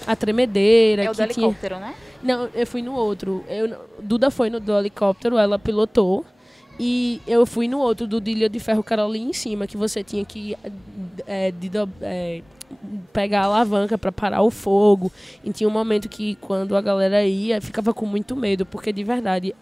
a, tremedeira. É o do tinha... helicóptero, né? Não, eu fui no outro. Eu, Duda foi no do helicóptero, ela pilotou. E eu fui no outro, do de Ilha de Ferro, ali em cima, que você tinha que é, de é, pegar a alavanca para parar o fogo. E tinha um momento que, quando a galera ia, ficava com muito medo, porque de verdade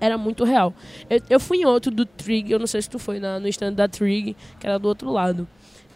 era muito real. Eu, eu fui em outro do Trig, eu não sei se tu foi na, no stand da Trig, que era do outro lado.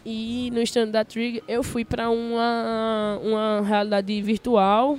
E no stand da Trig eu fui para uma, uma realidade virtual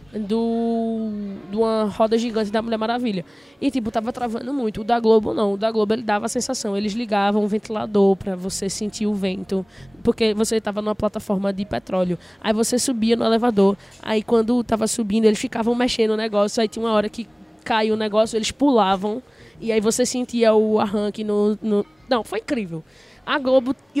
do de uma roda gigante da Mulher Maravilha. E tipo, tava travando muito. O da Globo não. O da Globo ele dava a sensação, eles ligavam o ventilador para você sentir o vento, porque você tava numa plataforma de petróleo. Aí você subia no elevador. Aí quando tava subindo, eles ficavam mexendo o negócio, aí tinha uma hora que caiu o negócio, eles pulavam e aí você sentia o arranque no, no... não, foi incrível. A Globo. E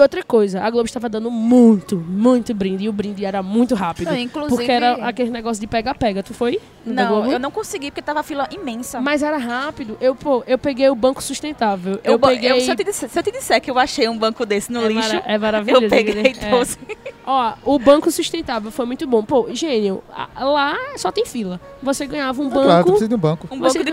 outra coisa, a Globo estava dando muito, muito brinde. E o brinde era muito rápido. Não, inclusive- Porque era aquele negócio de pega-pega. Tu foi? Não, Globo? eu não consegui porque tava a fila imensa. Mas era rápido. Eu, pô, eu peguei o banco sustentável. Eu, eu, peguei. eu- se, eu te disser, se eu te disser que eu achei um banco desse no é, lixo, mara- é maravilhoso. eu peguei e é. trouxe. Ó, o banco sustentável foi muito bom. Pô, gênio. Lá só tem fila. Você ganhava um É claro, banco, precisa de um banco. Um banco de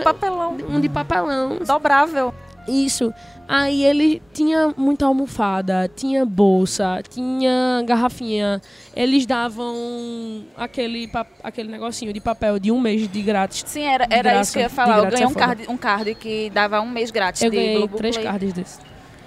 papelão. um de papelão. Dobrável. Isso. Aí ele tinha muita almofada, tinha bolsa, tinha garrafinha. Eles davam aquele, aquele negocinho de papel de um mês de grátis. Sim, era, era graça, isso que eu ia falar. Eu ganhei é um card, um card que dava um mês grátis Eu de ganhei Globo três Play. cards desses.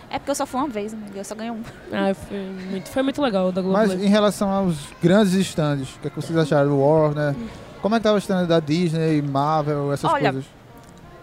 É porque eu só fui uma vez, amiga. Eu só ganhei um. Ah, foi muito, foi muito legal o da Globo. Mas Play. em relação aos grandes stands, o que, é que vocês acharam? O Warner, como é que tava o stand da Disney, Marvel, essas Olha, coisas?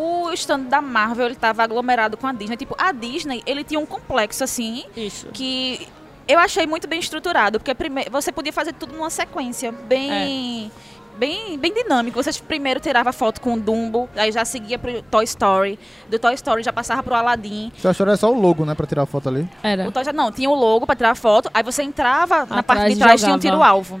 O stand da Marvel, ele tava aglomerado com a Disney. Tipo, a Disney, ele tinha um complexo, assim, Isso. que eu achei muito bem estruturado. Porque primeiro, você podia fazer tudo numa sequência bem... Bem, bem dinâmico. Você primeiro tirava foto com o Dumbo, aí já seguia pro Toy Story. Do Toy Story já passava pro Aladdin. Você achou que era só o logo, né, pra tirar a foto ali? Era. O Toy Story, não, tinha o logo pra tirar foto. Aí você entrava na Atrás parte de e trás, tinha um tiro-alvo.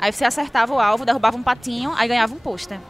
Aí você acertava o alvo, derrubava um patinho, aí ganhava um pôster.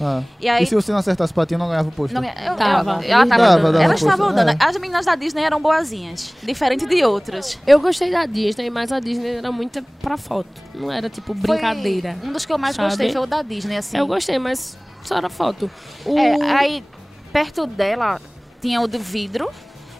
Ah. E aí... E se você não acertasse patinho, não ganhava o posto? Não, eu, Dava. eu- ela tava Dava, dando. dava Elas estavam dando. é. As meninas da Disney eram boazinhas. Diferente de outras. Eu gostei da Disney, mas a Disney era muito pra foto. Não era tipo brincadeira. Foi um dos que eu mais sabe? gostei foi o da Disney, assim. Eu gostei, mas só era foto. O... É, aí, perto dela, tinha o do vidro.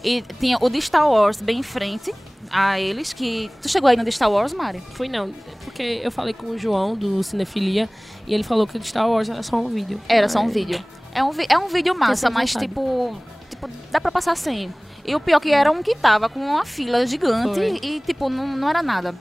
E tinha o de Star Wars bem em frente a eles. Que... Tu chegou aí no de Star Wars, Mari? Fui não, porque eu falei com o João do Cinefilia e ele falou que o Star Wars era só um vídeo. Era só um Aí- vídeo. É um, é um vídeo massa, mas vontade. tipo, tipo, dá pra passar sem. E o pior que era um que tava com uma fila gigante Foi. e, tipo, não, não era nada.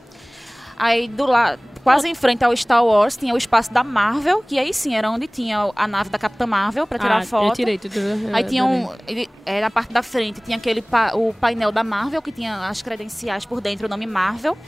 Aí do lado, quase em frente ao Star Wars, tinha o espaço da Marvel, que aí sim era onde tinha a nave da Capitã Marvel pra tirar Ah, foto. Eu tirei tudo. Aí tinha um. ele- é, na parte da frente tinha aquele pa- o painel da Marvel, que tinha as credenciais por dentro, o nome Marvel.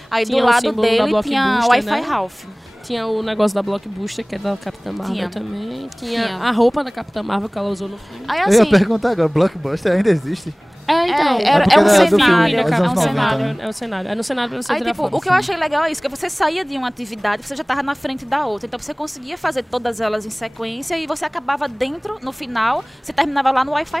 Aí Tinha do o lado dele tinha Blockbuster, Wi-Fi né? Ralph. Tinha o negócio da Blockbuster, que é da Capitã Marvel Tinha. também. Tinha, Tinha. a roupa da Capitã Marvel que ela usou no filme. Aí Eu ia assim. perguntar agora, Blockbuster ainda existe? É, então. É, É era- porque é um do filme, cenário. é É, anos 90, cenário, né? é o cenário. É no cenário pra você Aí, tipo, foto. o que eu achei legal é isso, que você saía de uma atividade, você já tava na frente da outra. Então você conseguia fazer todas elas em sequência e você acabava dentro, no final, você terminava lá no Wi-Fi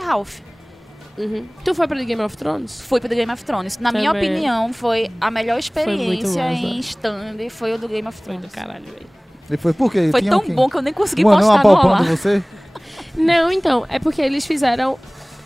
Ralph. Uhum. Tu foi pra The Game of Thrones? Fui pro The Game of Thrones. Na minha Também. opinião, foi a melhor experiência massa. em stand, foi o do Game of Foi Thrones. do caralho, velho. E foi por quê? Foi Tinha tão quem? bom que eu nem consegui Um anão postar no apalpando Olá. você? Não, então, é porque eles fizeram.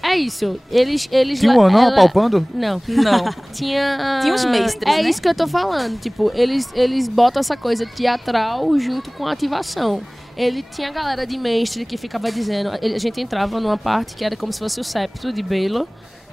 É isso. Eles. eles Tinha um anão ela- apalpando? Não. Não. Tinha. Tinha os mestres, É né? isso que eu tô falando. Tipo, eles, eles botam essa coisa teatral junto com a ativação. Ele tinha a galera de mestre que ficava dizendo. A gente entrava numa parte que era como se fosse o septo de Baylor.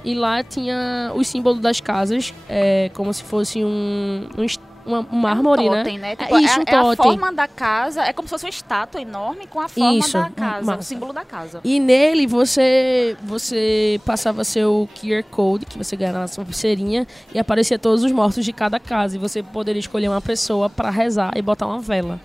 E lá tinha os símbolos das casas, é, como se fosse um, um, uma- um mármore, um né? totem, né? É Tipo, isso, é, um é a totem. forma da casa, é como se fosse uma estátua enorme com a forma Isso, da casa, massa. o símbolo da casa. E nele você você passava seu QR Code, que você ganhava na sua pulseirinha, e aparecia todos os mortos de cada casa. E você poderia escolher uma pessoa pra rezar e botar uma vela.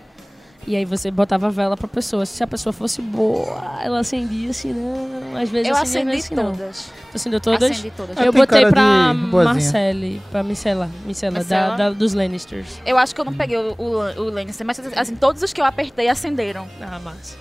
E aí você botava a vela pra pessoa. Se a pessoa fosse boa, ela acendia, se não. Às vezes Eu acendia, acendi não. todas. Tu acendeu todas? Acendi todas. Eu tem botei pra. Marcele, pra Micela, Micela? Da, da- dos Lannisters. Eu acho que eu não peguei o, o, o Lannister, mas assim, todos os que eu apertei acenderam. Ah, massa.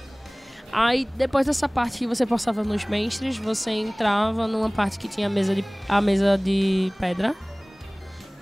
Aí, depois dessa parte que você passava nos mestres, você entrava numa parte que tinha a mesa de, a mesa de pedra.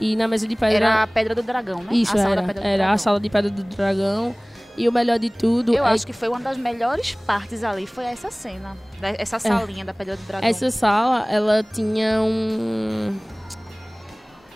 E na mesa de pedra... Era a Pedra do Dragão, né? Isso, a sala era. da Pedra do Era Dragão. a sala de pedra do dragão. E o melhor de tudo Eu é acho que foi uma das melhores partes ali, foi essa cena. da- Essa salinha da Pedra do Dragão. essa sala, ela tinha um...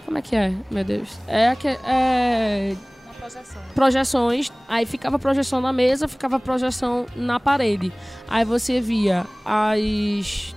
Como é que é? Meu Deus. É, aque- é Uma projeção. projeções, aí ficava projeção na mesa, ficava projeção na parede. Aí você via as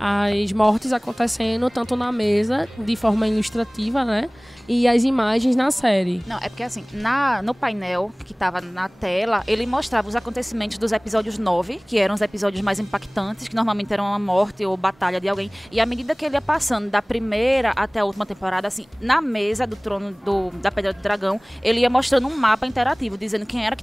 as mortes acontecendo tanto na mesa de forma ilustrativa, né? E as imagens na série. Não, é porque assim, na, no painel que tava na tela, ele mostrava os acontecimentos dos episódios 9, que eram os episódios mais impactantes, que normalmente eram uma morte ou batalha de alguém. E à medida que ele ia passando da primeira até a última temporada, assim, na mesa do trono do, da Pedra do Dragão, ele ia mostrando um mapa interativo, dizendo quem era que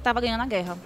estava ganhando a guerra.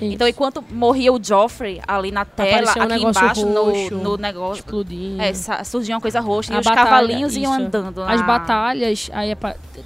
Isso. Então, enquanto morria o Joffrey ali na tela, um aqui embaixo roxo, no, no negócio. explodindo. É, surgia uma coisa roxa A e os batalha, cavalinhos iam isso. andando. As na- batalhas, aí,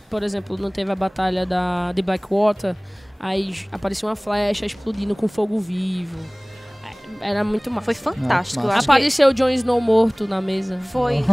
por exemplo, não teve a batalha da, de Blackwater, aí aparecia uma flecha explodindo com fogo vivo. Era muito massa. Foi fantástico. Massa. eu acho que Apareceu o Jon Snow morto na mesa. foi.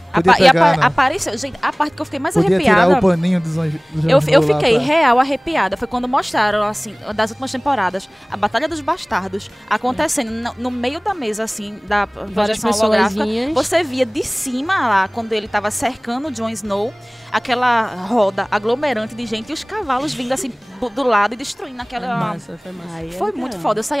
Apa- e pegar, apa- né? apareceu. Gente, a parte que eu fiquei mais Podia tirar arrepiada. o paninho dos dos Eu, eu fiquei pra- real arrepiada. Foi quando mostraram, assim, das últimas temporadas, a Batalha dos Bastardos acontecendo no, no meio da mesa, assim, da Várias projeção holográfica. pessoas. Você via de cima lá, quando ele tava cercando o Jon Snow, aquela roda aglomerante de gente e os cavalos vindo assim do, do lado e destruindo aquela. Massa, foi massa. É Foi muito foda. Eu saí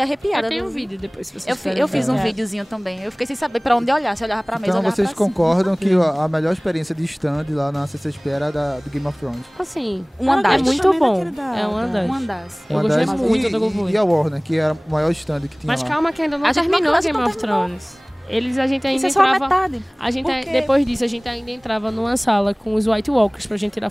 arrepiada. Eu tenho um vídeo depois, se vocês Eu, fi- eu fiz um É. videozinho também. Eu fiquei sem saber pra onde olhar. Se olhava pra mesa, Então vocês pra cima. concordam que a melhor experiência de stand lá na CCXP era da, do Game of Thrones? Assim, Um andar. é muito bom. É um da- andar. Um andar. Eu gostei muito e, do Globo. e, e a Warner, que era o maior stand que tinha Mas lá. calma que ainda não terminou Game não of. Thrones. Eles, a gente ainda Isso é só a entrava... metade. A gente, depois disso, a gente ainda entrava numa sala com os White Walkers pra gente tirar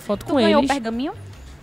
foto Tu com ganhou o eles. pergaminho?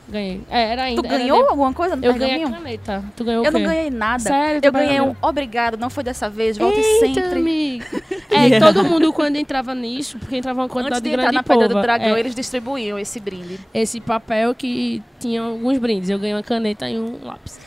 Ganhei. É, era ainda. Tu era ganhou de- alguma coisa no Eu ganhei a pergaminho? caneta. Tu ganhou Eu não ganhei nada. Sério? Eu ganhei um obrigado, não foi dessa vez, volte Eita, sempre. amigo. É, todo mundo quando entrava nisso, porque entrava uma Antes quantidade de grande entrar de na Pedra do pova, Dragão, é, eles distribuíam esse brinde. esse papel que tinha alguns brindes. Eu ganhei uma caneta e um lápis.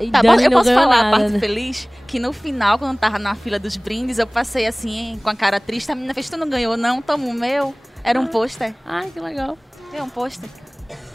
E Tá Dani eu posso falar a nada, parte né? feliz? Que no final, quando eu tava na fila dos brindes, eu passei assim, com a cara triste. A menina fez, tu não ganhou não? Toma o meu. Era um pôster. Ai, que legal. É um pôster.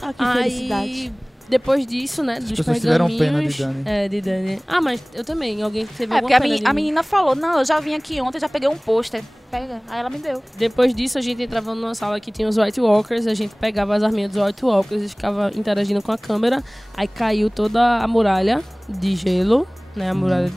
Ah, que felicidade. Aí, depois disso, né, dos pessoas tiveram pena de. Dani. É, de Dani. Ah, mas eu também. Alguém teve É, alguma porque a, pena meni- de a mim. menina falou, não, eu já vim aqui ontem, já peguei um pôster. Pega. Aí ela me deu. Depois disso, a gente entrava numa sala que tinha os White Walkers, a gente pegava as arminhas dos White Walkers e ficava interagindo com a câmera. Aí caiu toda a muralha de gelo, né? A muralha.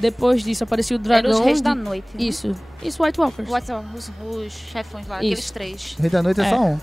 Depois disso, apareceu o Era dragão. os reis de- da noite. né? Isso. Isso, White Walkers. What- Os, os chefões lá, Isso. aqueles três. Rei da Noite é, É. só um.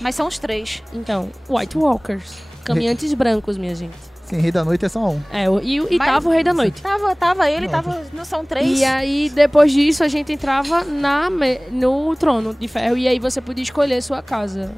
Mas são os três. Então, White Walkers. Caminhantes brancos, minha gente. Sim, Rei da Noite é só um. É, e, e Mas- tava o Rei da Noite. Tava, tava ele, Não. tava. Não são três? E aí, depois disso, a gente entrava na, no trono de ferro. E aí você podia escolher sua casa.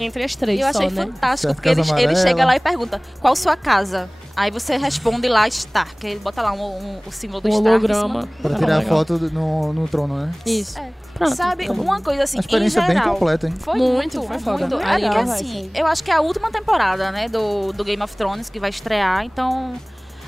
Entre as três Eu só, achei né? fantástico, Certo, porque ele, chega lá e pergunta, qual sua casa? Aí você responde lá Stark, aí ele bota lá um, um- o símbolo do Um Stark. holograma. Pra Ah, tirar legal. foto do- no, no trono, né? Isso. É. Pronto. Sabe, uma coisa assim, A experiência em bem geral, completa, hein? Foi Muito, muito, foi foda. muito. Muito É, legal, assim, eu acho que é a última temporada, né, do, do Game of Thrones que vai estrear, então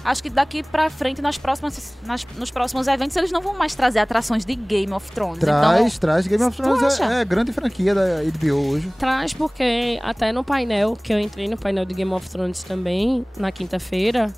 acho que daqui pra frente, nas próximas, nas- nos próximos eventos, eles não vão mais trazer atrações de Game of Thrones. Traz, traz. Game of Thrones é, é grande franquia da HBO hoje. Traz porque até no painel, que eu entrei no painel de Game of Thrones também, na quinta-feira,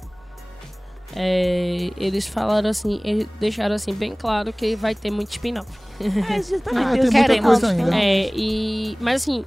é, eles falaram assim, eles deixaram assim bem claro que vai ter muito spin-off. É, Ah, justamente. muita queremos. É, e, mas assim,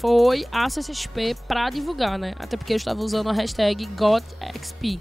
foi a CCXP pra divulgar, né? Até porque eu estava usando a hashtag GotXP.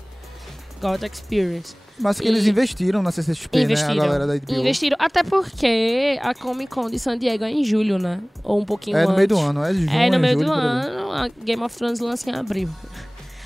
God Experience. Mas que eles E- investiram na CCXP, né? A Investiram. galera da HBO. Investiram, até porque a Comic Con de San Diego é em julho, né? Ou um pouquinho É antes. no meio do ano, é de junho, É, no meio julho, do ano, a Game of Thrones lança em abril.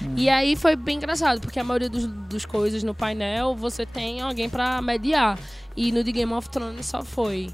Hum. E aí foi bem engraçado, porque a maioria dos, dos coisas no painel você tem alguém pra mediar. E no de Game of Thrones só foi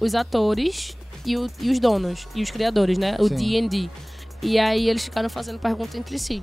os atores e, o- e os donos, e os criadores, né? O. D&D. E aí eles ficaram fazendo pergunta entre si.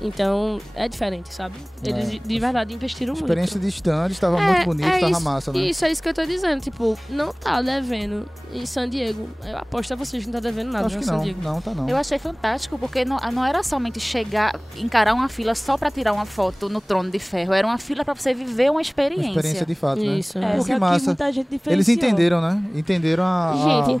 Então, é diferente, sabe? Eles É. de, de verdade investiram A experiência muito. de stand estava É, muito bonito, é estava isso, massa, né? Isso é isso que eu tô dizendo. Tipo, não tá devendo em San Diego. Eu aposto a vocês que não tá devendo nada Acho em que San não, Diego. não, tá não. Eu achei fantástico, porque não, não era somente chegar, encarar uma fila só pra tirar uma foto no trono de ferro. Era uma fila pra você viver uma Uma experiência. experiência de fato, né? Isso. É, Pô, que que massa. muita gente Eles entenderam, né? Entenderam a... a- Gente,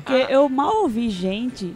Porque eu mal ouvi gente,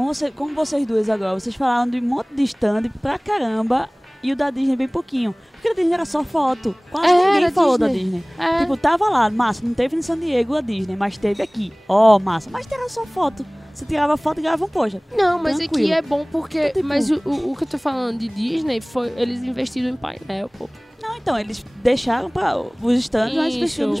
como, você, como vocês duas agora, vocês falaram de um monte de stand pra caramba e o da Disney bem pouquinho. Porque da Disney era só foto. Quase É, ninguém falou da Disney. Disney. É, Tipo, tava lá, massa, não teve em San Diego a Disney, mas teve aqui. Ó, massa. Mas era só foto. Você tirava foto e gravava um poxa. não, mas tranquilo. aqui é bom porque. Então, tipo- Mas o, o, o que eu tô falando de Disney foi. Eles investiram em painel, pô. Não, então, eles deixaram para os stands, mas investiram nos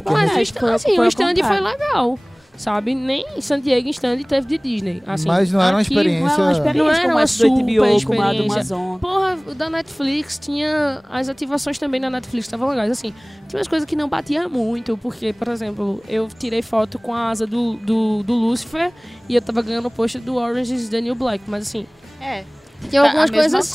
Mas painéis. Foi- assim, foi o stand foi legal. Sabe? Nem em San Diego em stand teve de Disney. Assim, Mas não era uma experiência- Não era uma experiência Não era como uma do HBO, super como a do experiência. Amazon. Porra, da Netflix tinha. As ativações também na Netflix estavam legais. Assim, tinha umas coisas que não batia muito, porque, por exemplo, eu tirei foto com a asa do, do, do Lucifer e eu tava ganhando o post do Orange is the New Black. Mas assim, É. Tinha algumas a mesma coisas assim.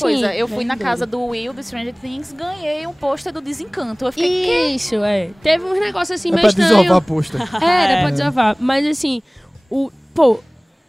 coisa. Eu fui na doido. casa do Will, do Stranger Things, ganhei um pôster do Desencanto. Eu fiquei, "Quê?" Isso, é. Teve uns negócios assim É meio pra estranhos. desovar a posta. Era É. pra desavar. Mas assim, o, pô,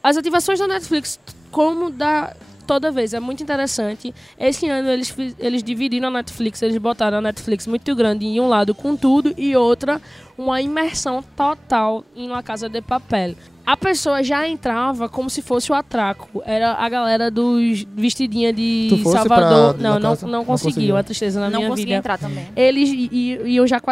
as ativações da Netflix, como da toda vez, é muito interessante. Esse ano eles, eles dividiram a Netflix, eles botaram a Netflix muito grande em um lado com tudo e outra uma imersão total em uma casa de papel. A pessoa já entrava como se fosse o atraco. Era a galera dos vestidinha de Salvador. pra- não, não, casa? não Não conseguiu. conseguiu. A tristeza na não minha consegui vida. entrar também. Eles iam já com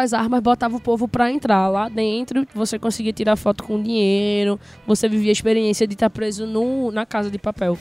as armas, botavam o povo pra entrar lá dentro. Você conseguia tirar foto com dinheiro. Você vivia a experiência de estar preso no, na casa de papel.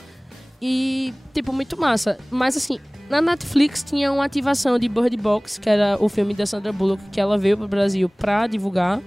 E, tipo, muito massa. Mas, assim, na Netflix tinha uma ativação de Bird Box, que era o filme da Sandra Bullock, que ela veio pro Brasil pra divulgar.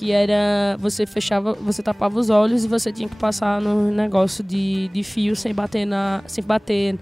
Que era. Você fechava, você tapava os olhos e você tinha que passar no negócio de, de fio sem bater na. sem bater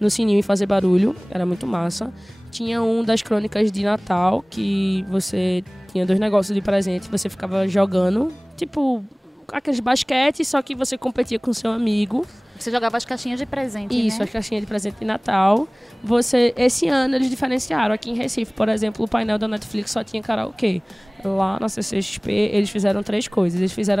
no sininho e fazer barulho. Era muito massa. Tinha um das crônicas de Natal, que você tinha dois negócios de presente, você ficava jogando, tipo, aqueles basquetes, só que você competia com seu amigo. Você jogava as caixinhas de presente, Isso, né? as caixinhas de presente de Natal. Você, esse ano eles diferenciaram. Aqui em Recife, por exemplo, o painel da Netflix só tinha karaokê. Lá na CCXP, eles fizeram três coisas. Eles fizeram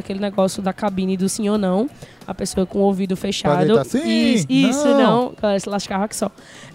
aquele negócio da cabine do sim ou não. A pessoa com o ouvido fechado. gritar, "Sim, isso, isso não." não. Ela se lascava aqui só.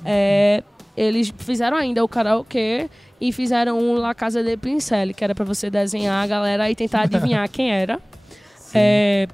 É, eles fizeram ainda o karaokê e fizeram um La Casa de Pincel, que era pra você desenhar a galera e tentar adivinhar quem era. É,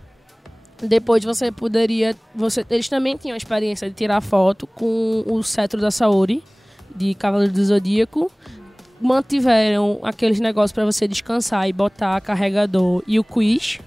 depois você poderia. Você, eles também tinham a experiência de tirar foto com o cetro da Saori, de Cavaleiro do Zodíaco. Mantiveram aqueles negócios pra você descansar e botar carregador e o quiz.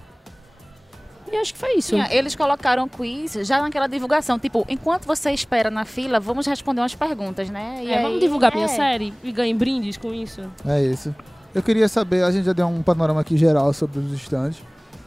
E acho que foi isso. Tinha- eles colocaram quiz já naquela divulgação. Tipo, enquanto você espera na fila, vamos responder umas perguntas, né? E É, aí- vamos divulgar minha é. série e ganhar brindes com isso. É isso. Eu queria saber, a gente já deu um panorama aqui geral sobre os stands.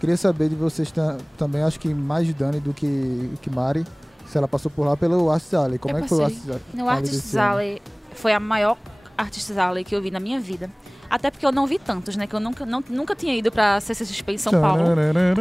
Queria saber de vocês ta- também, acho que mais Dani do que, que Mari, se ela passou por lá pelo Arts Alley. Como Eu é que foi o. Arts Alley? No Artist? Alley foi a maior Artist Alley que eu vi na minha vida. Até porque eu não vi tantos, né? Que eu nunca, não- nunca tinha ido pra CCXP em São Paulo.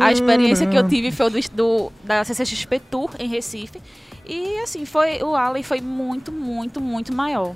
A experiência que eu tive foi do, do- da CCXP Tour em Recife. E assim, foi o Alley foi muito, muito, muito maior.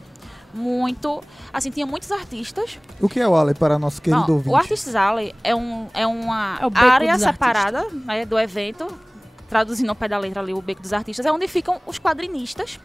Muito. Assim, tinha muitos artistas. O que é o Alley para nosso querido Não, ouvinte? o Artists Alley é, um, é uma É área separada né, do evento, traduzindo ao pé da letra ali o beco dos artistas, é onde ficam os quadrinistas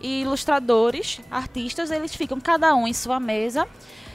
e ilustradores, artistas, eles ficam cada um em sua mesa,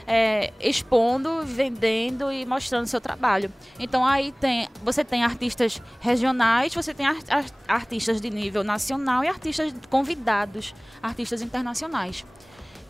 é, expondo, vendendo e mostrando seu trabalho. Então aí tem, você tem artistas regionais, você tem ar- ar- artistas de nível nacional e artistas convidados, artistas internacionais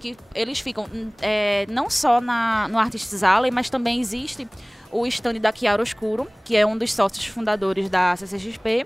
que eles ficam hum, é, não só na, no Artists Alley, mas também existe o stand da Chiaroscuro, que é um dos sócios fundadores da CCXP,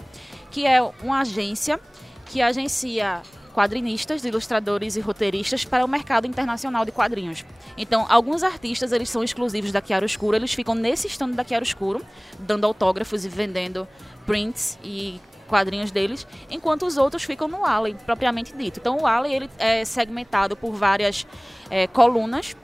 que é uma agência que agencia quadrinistas, ilustradores e roteiristas para o mercado internacional de quadrinhos. Então, alguns artistas, eles são exclusivos da Chiaroscuro, eles ficam nesse stand da Chiaroscuro, dando autógrafos e vendendo prints e quadrinhos deles, enquanto os outros ficam no Alley, propriamente dito. Então, o Alley ele é segmentado por várias é, colunas,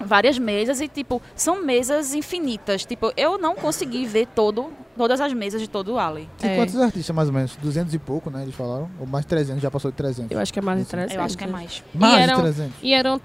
várias mesas e tipo são mesas infinitas. Tipo, eu não consegui ver todo todas as mesas de todo o Alley. Tem É. quantos artistas, mais ou menos? 200 e pouco, né? Eles falaram? Ou mais 300, já passou de 300. Eu acho que é mais Isso. interessante. Eu acho que é mais. Mais eram- de 300. E eram.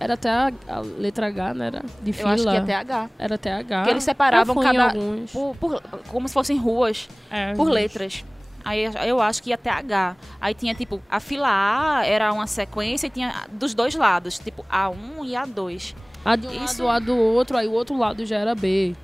Era até a, a letra H, né? Era de Eu fila. acho que é TH. Era até H. Porque eles separavam Eu cada-. Por, por- como se fossem ruas, É, por uns. letras. Aí eu acho que ia até H. Aí tinha tipo, a fila A era uma sequência e tinha dos dois lados, tipo A1 e A2. A de um Isso- lado, a do outro, aí o outro lado já era B.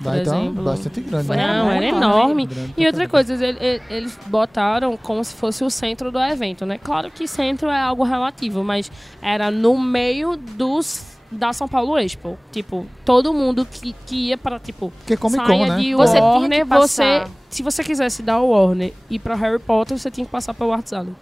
Dá, por então, exemplo. bastante grande. Foi- né? Não, era muito enorme. Grande E outra coisa, ele- ele- eles botaram como se fosse o centro do evento, né? Claro que centro é algo relativo, mas era no meio dos da São Paulo Expo. Tipo, todo mundo que, que ia para tipo, Porque Comic saia Con, né? de Você que Warner, você, se você quisesse dar o Warner e para Harry Potter, você tinha que passar pelo Arts Alley.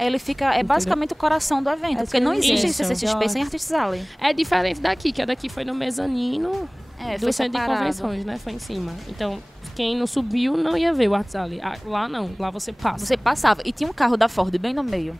Ele fica. É Entendeu? basicamente o coração do evento. É porque não existe Isso. CCXP sem Artists Alley. É diferente daqui, que a daqui foi no mezanino É, do foi centro de convenções, né? Foi em cima. Então, quem não subiu não ia ver o Arts Alley. Ah, Lá não, lá você passa. Você passava. E tinha um carro da Ford bem no meio.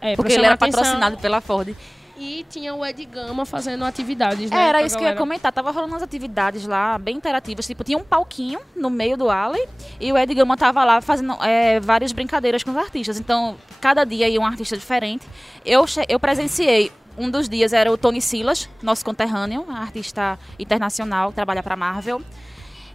É, Porque ele era patrocinado pela Ford. E tinha o Ed Gama fazendo atividades, né? Era isso que eu ia galera. comentar. Tava rolando umas atividades lá, bem interativas. Tipo, tinha um palquinho no meio do alley E o Ed Gama tava lá fazendo é, várias brincadeiras com os artistas. Então, cada dia ia um artista diferente. Eu, eu presenciei, um dos dias era o Tony Silas, nosso conterrâneo, artista internacional, trabalha para Marvel.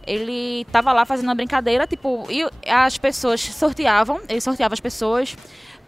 Ele tava lá fazendo uma brincadeira, tipo, e as pessoas sorteavam, ele sorteava as pessoas,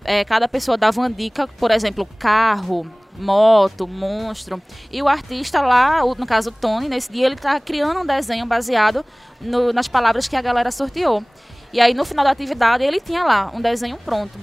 é, cada pessoa dava uma dica, por exemplo, carro, moto, monstro. E o artista lá, no caso o Tony, nesse dia ele tá criando um desenho baseado no- nas palavras que a galera sorteou. E aí no final da atividade ele tinha lá um desenho pronto.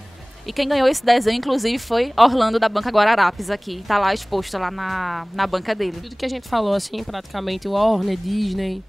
E quem ganhou esse desenho, inclusive, foi Orlando da Banca Guararapes aqui. Tá lá exposto lá na, na banca dele. Tudo que a gente falou, assim, praticamente, Warner, Disney,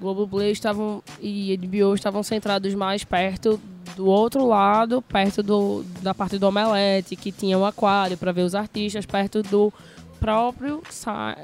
Globoplay estavam, e HBO estavam centrados mais perto do outro lado, perto do, da parte do Omelete, que tinha um aquário para ver os artistas, perto do próprio,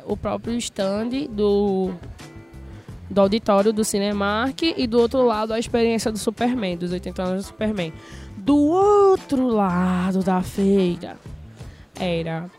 o próprio stand do, do auditório do Cinemark e do outro lado a experiência do Superman, dos 80 anos do Superman. Do outro lado da feira. Era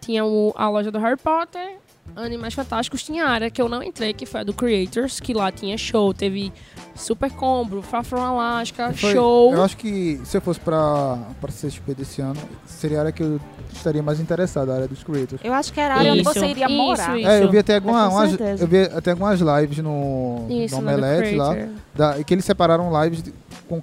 tinha o- a loja do Harry Potter, Animais Fantásticos, tinha a área que eu não entrei, que foi a do Creators, que lá tinha show, teve Super Combo, Far From Alaska, Foi- show. Eu acho que se eu fosse pra, pra CXP desse ano, seria a área que eu estaria mais interessado, a área dos creators. Eu acho que era a área onde Isso, você iria isso, morar. isso. É, eu vi até, alguma, É, umas, eu vi até algumas lives no, Isso, no Omelete lá, da, e que eles separaram lives de- com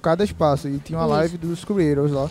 cada espaço. E tinha uma Isso. live dos creators lá.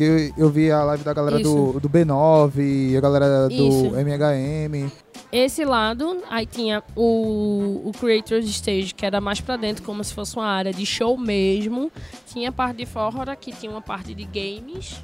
Que eu, vi a live da galera do, do B9, a galera do Isso. MHM. Esse lado, aí tinha o, o Creators Stage, que era mais pra dentro, como se fosse uma área de show mesmo. Tinha a parte de fora, que tinha uma parte de games.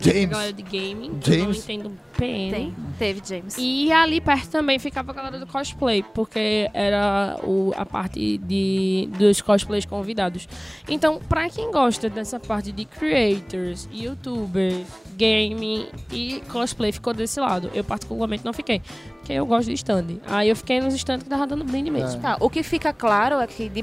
A James! galera de gaming, que eu não James. entendo PN. Tem, teve James. E ali perto também ficava a galera do cosplay, porque era o, a parte de, dos cosplays convidados. Então, pra quem gosta dessa parte de creators, youtubers, game e cosplay, ficou desse lado. Eu particularmente não fiquei, porque eu gosto de stand. Aí eu fiquei nos stands que tava dando brinde mesmo. Tá, o que fica claro é que, de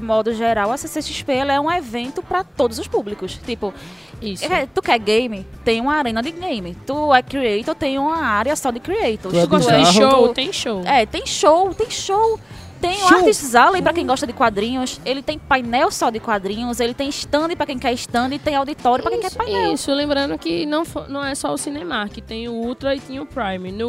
modo geral, a CCXP ela é um evento para todos os públicos. Tipo, Isso. é, tu quer game? Tem uma arena de game. Tu é creator, tem uma área só de creators. Tu é de bizarro. show? Tem show. É, tem show, tem show. Tem o. Artists Alley pra quem gosta de quadrinhos. Ele tem painel só de quadrinhos. Ele tem stand pra quem quer stand e tem auditório pra quem quer Isso, painel. isso, lembrando que não, não é só o Cinemark, tem o Ultra e tinha o Prime. No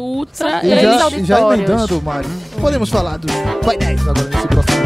Ultra, E três já, auditórios. já emendando, Mário, podemos falar dos painéis agora nesse próximo.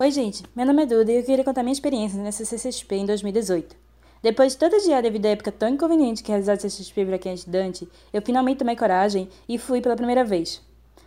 Oi, gente. Meu nome é Duda e eu queria contar minha experiência nessa CCXP em 2018. Depois de todo dia devido à época tão inconveniente que realizar a CCXP para quem é estudante, eu finalmente tomei coragem e fui pela primeira vez.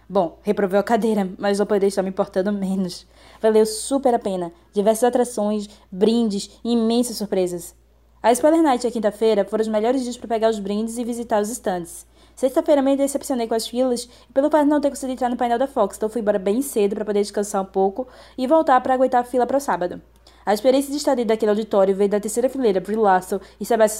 Bom, reprovei a cadeira, mas não poderia estar me importando menos. Valeu super a pena. Diversas atrações, brindes e imensas surpresas. A Spoiler Night e a quinta-feira foram os melhores dias para pegar os brindes e visitar os stands. Sexta-feira me decepcionei com as filas e pelo fato de não ter conseguido entrar no painel da Fox, então fui embora bem cedo para poder descansar um pouco e voltar para aguentar a fila para o sábado. A experiência de dentro daquele auditório veio da terceira fileira, Brie Larson e Sebastian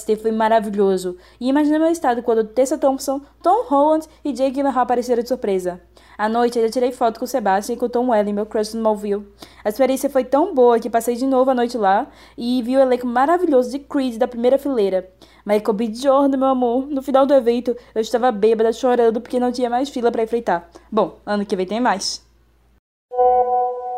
Stan foi maravilhoso. E imagina meu estado quando Tessa Thompson, Tom Holland e Jake Gyllenhaal apareceram de surpresa. À noite, já tirei foto com o Sebastian e com o Tom Welling, meu crush no Smallville. A experiência foi tão boa que passei de novo a noite lá e vi o elenco maravilhoso de Creed da primeira fileira. Michael B. Jordan, meu amor. No final do evento, eu estava bêbada chorando porque não tinha mais fila para enfrentar. Bom, ano que vem tem mais.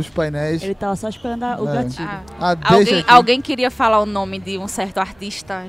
Os painéis. Ele tava só esperando a- o É. gatilho. Ah, Ah, alguém, alguém queria falar o nome de um certo artista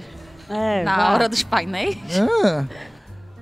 É, na vá. hora dos painéis? Ah,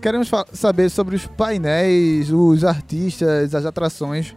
queremos saber sobre os painéis, os artistas, as atrações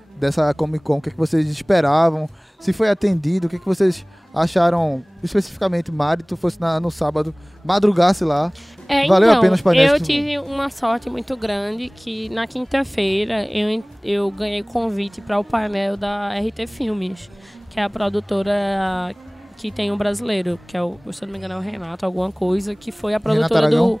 dessa Comic Con. O que, é que vocês esperavam? Se foi atendido, o que, é que vocês acharam especificamente, Mari, fosse na- no sábado, madrugasse lá. É, Valeu a então, pena os painéis Eu tive uma sorte muito grande que na quinta-feira eu, eu ganhei convite para o painel da RT Filmes, que é a produtora que tem um brasileiro, que é o, se não me engano, é o Renato, alguma coisa, que foi a produtora do.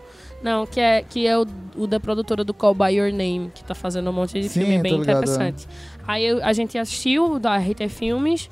Não, que é, que é o, o da produtora do Call By Your Name, que tá fazendo um monte de Sim, filme bem ligado, é. interessante. Aí eu- a gente assistiu o da RT Filmes,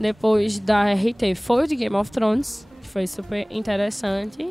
depois da RT foi o de Game of Thrones, que foi super interessante.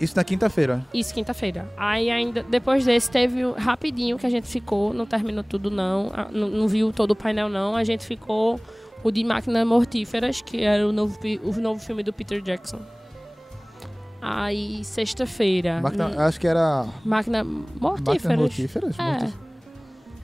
Isso na quinta-feira. Isso, quinta-feira. Aí ainda, depois desse, teve rapidinho que a gente ficou, não terminou tudo não, não, não viu todo o painel não, a gente ficou o de Máquinas Mortíferas, que era o novo, o novo filme do Peter Jackson. Aí, sexta-feira. Acho que era. Máquina Máquinas Mortíferas. mortíferas? É. Morti-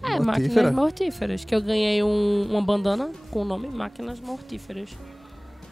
É, Mortífera? Máquinas Mortíferas, que eu ganhei um- uma bandana com o nome Máquinas Mortíferas.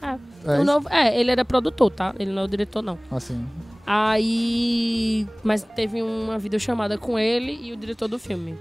É, É o isso? novo, é, ele era produtor, tá? Ele não é o diretor, não. Assim. Aí. Mas teve uma videochamada com ele e o diretor do filme.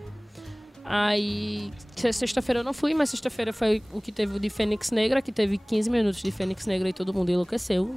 Aí. se- Sexta-feira eu não fui, mas sexta-feira foi o que teve o de Fênix Negra, que teve 15 minutos de Fênix Negra e todo mundo enlouqueceu.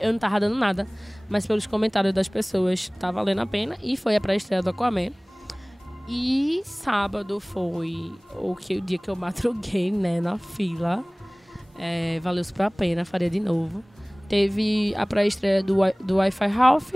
Eu não tava dando nada, mas pelos comentários das pessoas tá valendo a pena. E foi a pré-estreia do Aquaman. E sábado foi o, que, o dia que eu madruguei, né, na fila. É, valeu super a pena, faria de novo. Teve a pré-estreia do, do Wi-Fi Ralph.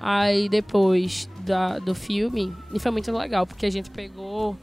Aí depois da, do filme, e foi muito legal, porque a gente pegou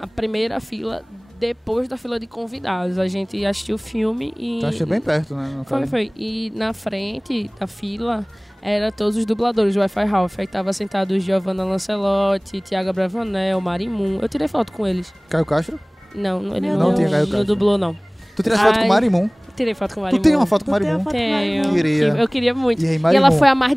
a primeira fila depois da fila de convidados. A gente assistiu o filme e. Então achei bem perto, né? Foi, foi. E na frente da fila era todos os dubladores do Wi-Fi Ralph. Aí tava sentado o Giovanna Lancelotti, Tiago Bravanel, Marimun. Eu tirei foto com eles. Caio Castro? Não, ele não, Não tinha Caio não Castro. dublou, não. Tu tiraste foto com. Marimun. Tirei foto com o Tu Marimun. tem uma foto com Tu tem Marimun? uma foto com Tenho. Marimun? Queria. Eu queria muito. E aí, E ela foi a mais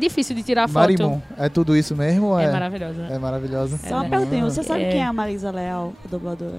difícil de tirar foto. Marimun. É tudo isso mesmo? É É, maravilhosa. é maravilhosa. Só uma É. perguntinha, você sabe É. quem é a Marisa Leal, a dubladora?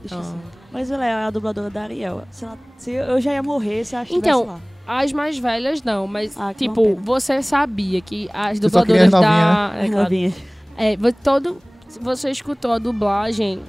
Deixa eu Ah. ver. Marisa Leal é a dubladora da Ariel. Se, ela- se eu já ia morrer se ela estivesse Então, lá. As mais velhas não, mas Ah, tipo, você sabia que as dubladoras da. novinhas, É, claro. Novinha. É, todo. Se você escutou a dublagem.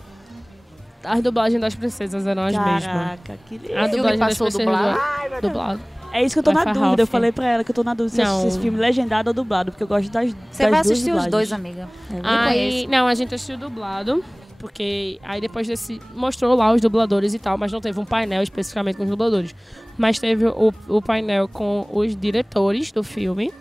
As dublagens das princesas eram as mesmas. Caraca, que A filme dublagem das passou princesas dublado? do- dublado. É isso que eu tô na dúvida. Eu falei pra ela que eu tô na dúvida se Não. assiste esse filme legendado ou dublado, porque eu gosto das, Você vai assistir os dublagens. dois, amiga. É. Aí, não, a gente assistiu dublado. Porque aí depois desse. Mostrou lá os dubladores e tal, mas não teve um painel especificamente com os dubladores. Mas teve o, o painel com os diretores do filme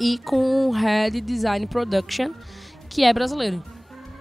e com o Head Design Production, que é brasileiro.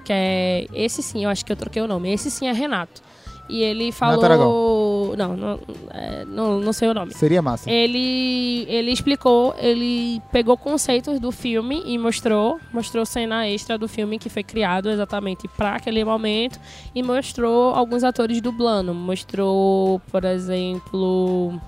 Que é. Esse sim, eu acho que eu troquei o nome. Esse sim é Renato. E ele falou. Não, não, é, não, não sei o nome. Seria massa. Ele, ele explicou, ele pegou conceitos do filme e mostrou, mostrou cena extra do filme que foi criado exatamente para aquele momento e mostrou alguns atores dublando. Mostrou, por exemplo,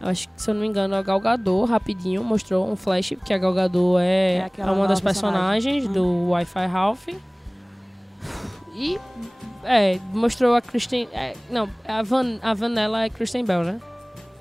acho que se eu não me engano, a Gal Gadot, rapidinho, mostrou um flash, porque a Gal Gadot É é, aquela uma das personagem. personagens Hum. do Wi-Fi Ralph. E é, mostrou a Kristen, é, não, a, Van, a Vanella é Kristen Bell, né?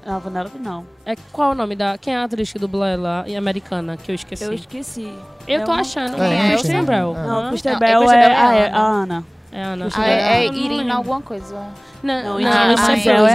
A Vanella não. É, qual é o nome da. Quem é a atriz que dubla ela em americana? Que eu esqueci. Eu Eu, esqueci. tô É uma- achando que É, é, Kristen Bell. É. Não? Kristen é Bell é, é a, é Ana. a Ana. É a Ana. Kristen Ah, Bell. é, é Eu lembro. alguma coisa. Não, Não, não, não, é é, a Menzel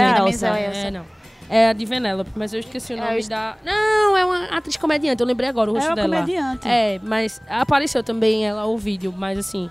é é, Elsa. não. É a de Venelope, mas eu esqueci o É, nome eu da. Não, é uma atriz comediante, eu lembrei agora o É rosto uma dela. comediante. É, mas apareceu também ela o vídeo, mas assim,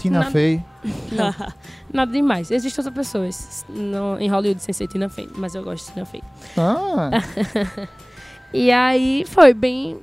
Tina Nada. Fey. não, nada demais. Existem outras pessoas no, em Hollywood sem ser Tina Fey, mas eu gosto de Tina Fey. Ah, E aí foi bem,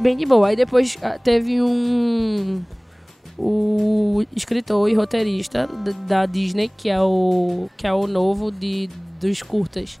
bem de boa. Aí depois ah, teve um. O escritor e roteirista da, da Disney, que é o, que é o novo de, dos curtas.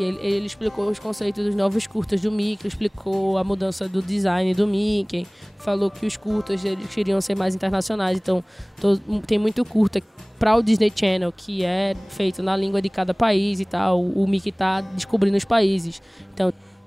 Que ele, ele explicou os conceitos dos novos curtas do Mickey, explicou a mudança do design do Mickey, falou que os curtas eles queriam ser mais internacionais, então to- tem muito curta para o Disney Channel, que é feito na língua de cada país e tal. O Mickey tá descobrindo os países.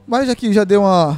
mas já que já deu uma.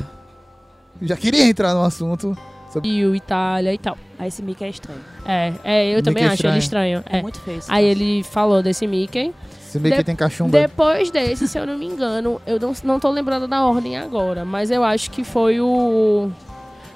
Já queria entrar no assunto. Brasil, Itália e tal. Aí esse Mickey é estranho. É, é eu Mickey também é acho ele estranho. É, é. muito feio. Aí troço. ele falou desse Mickey. Se bem que De- tem cachumba. Depois desse, se eu não me engano, eu não, não tô lembrando da ordem agora, mas eu acho que foi o.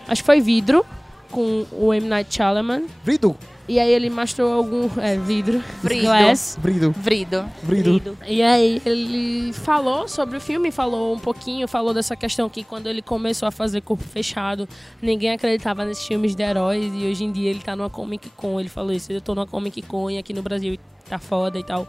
Acho que foi Vidro, com o M. Night Shyamalan. Brido. E aí ele mostrou algum. É, vidro. Vrido. Glass. Brido. Vrido. Brido. Lindo. E aí ele falou sobre o filme, falou um pouquinho, falou dessa questão que quando ele começou a fazer corpo fechado, ninguém acreditava nesses filmes de heróis e hoje em dia ele tá numa Comic Con, ele falou isso, eu tô numa Comic Con e aqui no Brasil tá foda e tal.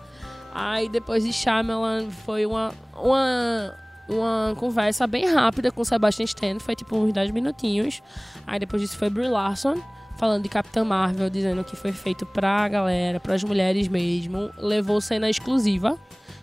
Aí depois de Shyamalan foi uma, uma, uma conversa bem rápida com o Sebastian Stan, foi tipo uns 10 minutinhos. Aí depois disso foi Brie Larson, falando de Capitã Marvel, dizendo que foi feito pra galera, pras mulheres mesmo. Levou cena exclusiva,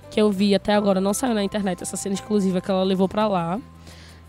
que eu vi até agora, não saiu na internet essa cena exclusiva que ela levou pra lá.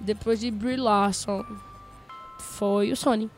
Depois de Brie Larson, foi o Sony.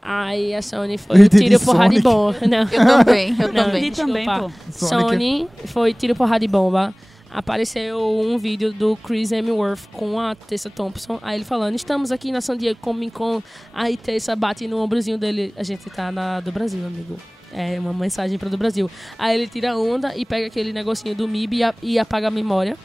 Aí a Sony foi tiro, porrada e Sonic. bomba. Não. Eu também, eu Não, também. Também. Sony foi tiro, porrada e bomba. Apareceu um vídeo do Chris Hemsworth com a Tessa Thompson. Aí ele falando, estamos aqui na San Diego Comic Con. Aí Tessa bate no ombrozinho dele. A gente tá na do Brasil, amigo. É uma mensagem para do Brasil. Aí ele tira a onda e pega aquele negocinho do MIB e, e apaga a memória.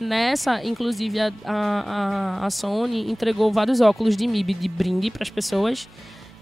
Nessa, inclusive, a, a, a- a Sony entregou vários óculos de MIB de brinde para as pessoas.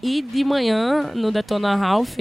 E de manhã, no Detona Ralph,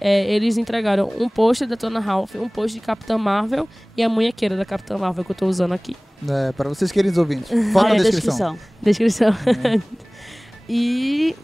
é, eles entregaram um post da Detona Ralph, um post de Capitã Marvel e a munhequeira da Capitã Marvel que eu tô usando aqui. É, para vocês queridos ouvintes. Foto na É, descrição. Descrição. e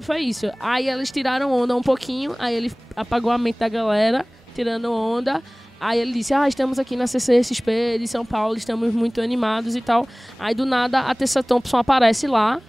foi isso. Aí eles tiraram onda um pouquinho, aí ele apagou a mente da galera, tirando onda. Aí ele disse, ah, estamos aqui na CCXP de São Paulo, estamos muito animados e tal. Aí do nada a Tessa Thompson aparece lá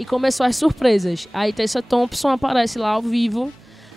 e começou as surpresas. Aí Tessa Thompson aparece lá ao vivo.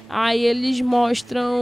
Aí eles mostram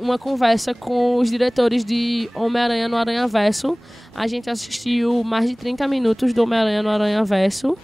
uma conversa com os diretores de Homem-Aranha no Aranha Verso. A gente assistiu mais de 30 minutos do Homem-Aranha no Aranha Verso.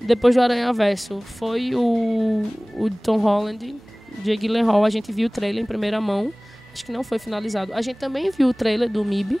Depois do Aranha Verso foi o, o Tom Holland, Jake Gyllenhaal. A gente viu o trailer em primeira mão. Acho que não foi finalizado. A gente também viu o trailer do MIB.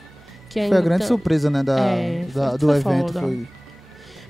Que Foi a grande tá- surpresa, né, da, É, da- do evento. foda. Foi...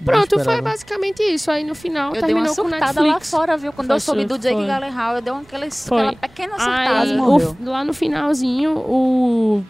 Pronto, foi basicamente isso. Aí no final Eu dei uma terminou com surtada lá fora, viu? Quando Foi eu soube do Jake. Gyllenhaal, eu dei uma, aquela, aquela pequena surtada. Aí, morreu. o- lá no finalzinho, o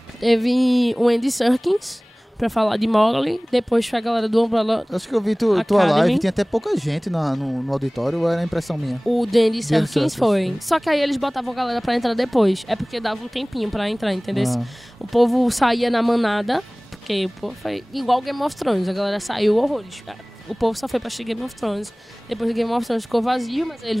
teve o Andy Serkins pra falar de Mowgli. Depois foi a galera do Umbrella. Acho que eu vi tu, tua live, tinha até pouca gente na- no, no auditório, ou era impressão minha? O Dandy Serkins Serkins, foi. foi. Só que aí eles botavam a galera pra entrar depois. É porque dava um tempinho pra entrar, entendeu? Ah. O povo saía na manada, porque o povo foi igual Game of Thrones. A galera saiu horrores. O povo só foi pra assistir Game of Thrones. Depois Game of Thrones ficou vazio, mas eles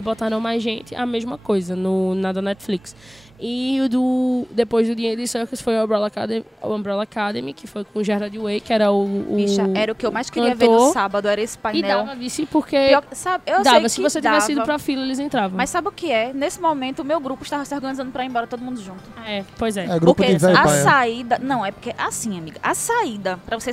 botaram mais gente, a mesma coisa, no, na da Netflix. E o do, depois do Dia de Circus foi o Umbrella Academy, o Umbrella Academy, que foi com o Gerard Way, que era o, o Bicha, era o que eu mais queria ver cantor. no sábado, era esse E painel. dava vice porque Pior- sabe, eu dava. sei Se que você tivesse ido dava, pra fila, eles entravam. Mas sabe o que é? Nesse momento, o meu grupo estava se organizando pra ir embora todo mundo junto. É, pois é. É, grupo Porque de velho a é. saída. Não, é porque assim, amiga. A saída pra você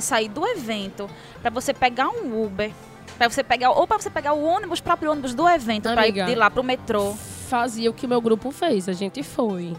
sair do evento, pra você pegar um Uber, pra você pegar. Ou pra você pegar o ônibus, o próprio ônibus do evento, pra ir de lá pro metrô. fazia o que meu grupo fez. A gente foi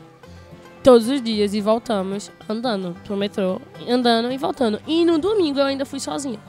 todos os dias e voltamos andando pro metrô, andando e voltando. E no domingo eu ainda fui sozinha.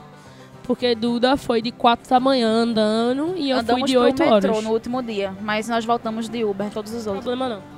Porque Duda foi de 4 da manhã andando e eu Andamos fui de pro 8 metrô horas. no último dia. Mas nós voltamos de Uber, todos os Não outros. problema não.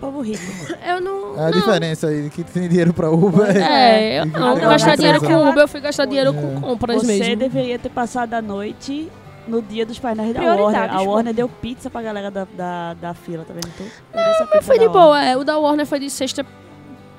Povo rico. Eu não. É a não. diferença aí, que tem dinheiro pra Uber. É, eu não fica gastar dinheiro com Uber, eu fui gastar dinheiro É. com compras Você mesmo. deveria ter passado a noite no dia dos painéis da Warner. A pô. Warner deu pizza pra galera da, da, da fila, tá vendo tu? Não, essa pizza Foi de boa, é. O da Warner foi de sexta,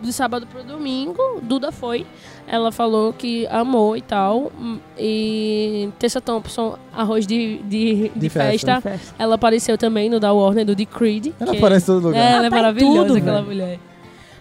de sábado pro domingo. Duda foi. Ela falou que amou e tal. E Tessa Thompson, arroz de, de, de, De festa. festa. Ela apareceu também no da Warner, do The Creed. Ela que- aparece em todo lugar. Ela Ela é tá maravilhosa, tudo, aquela velho. mulher.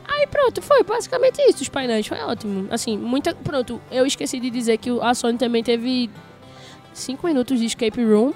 Aí pronto, foi basicamente isso. Os painéis foi ótimo. Assim, muita. Pronto, eu esqueci de dizer que o- a Sony também teve 5 minutos de Escape Room.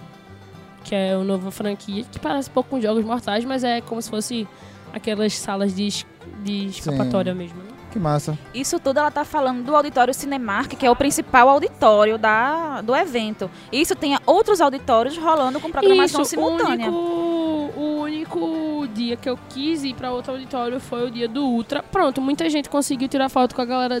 Que é uma nova franquia, que parece pouco com Jogos Mortais, mas é como se fosse aquelas salas de, de escapatória mesmo. né? Que massa. Isso tudo ela tá falando do auditório Cinemark, que é o principal auditório da, do evento. E isso tem outros auditórios rolando com programação Isso, simultânea. O único, o único dia que eu quis ir pra outro auditório foi o dia do Ultra. Pronto, muita gente conseguiu tirar foto com a galera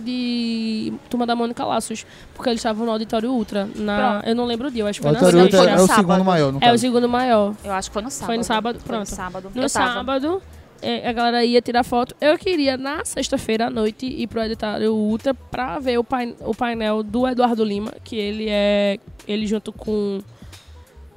de Turma da Mônica Laços, porque eles estavam no auditório Ultra. Na, eu não lembro o dia, eu acho que O foi na auditório sexta. Ultra é o sábado. segundo maior, no É o segundo maior. Eu acho que foi no sábado. Foi no sábado? Foi Pronto. no sábado. No sábado, é, a galera ia tirar foto. Eu queria, na sexta-feira à noite, ir pro auditório Ultra pra ver o, pain- o painel do Eduardo Lima, que ele é. Ele junto com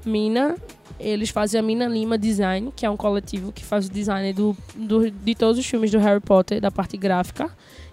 Mina. Eles fazem a Mina Lima Design, que é um coletivo que faz o design do, do- de todos os filmes do Harry Potter, da parte gráfica.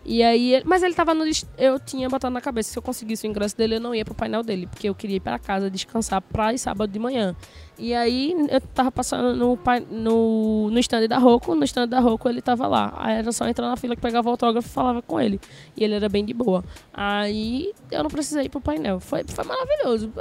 E aí, ele- mas ele tava no. Eu tinha botado na cabeça, se eu conseguisse o ingresso dele, eu não ia pro painel dele, porque eu queria ir pra casa descansar pra ir sábado de manhã. E aí eu tava passando no, no, no stand da Roku, no stand da Roku ele tava lá. Aí era só entrar na fila que pegava o autógrafo e falava com ele. E ele era bem de boa. Aí eu não precisei ir pro painel. Foi, foi maravilhoso.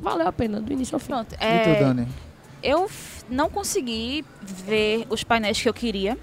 Valeu a pena, do início ao fim. Pronto. E tu, É, Dani? eu não consegui ver os painéis que eu queria,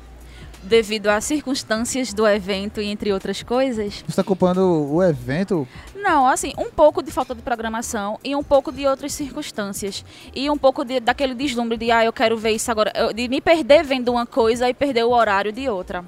devido às circunstâncias do evento e entre outras coisas. Você tá culpando o evento? Não, assim, um pouco de falta de programação e um pouco de outras circunstâncias. E um pouco de, daquele deslumbre de, ah, eu quero ver isso agora. De me perder vendo uma coisa e perder o horário de outra.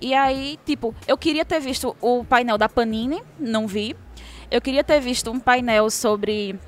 E aí, tipo, eu queria ter visto o painel da Panini, não vi. Eu queria ter visto um painel sobre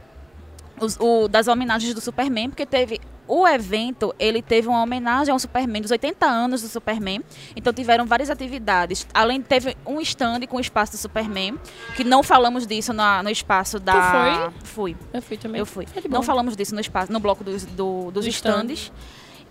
os- o, das homenagens do Superman, porque teve o evento, ele teve uma homenagem ao Superman dos 80 anos do Superman. Então tiveram várias atividades. Além teve um stand com o espaço do Superman, que não falamos disso na- no espaço da foi? Fui. Eu fui também. Eu fui. De Não falamos disso no espaço, no bloco dos, do- dos Do stand. stands.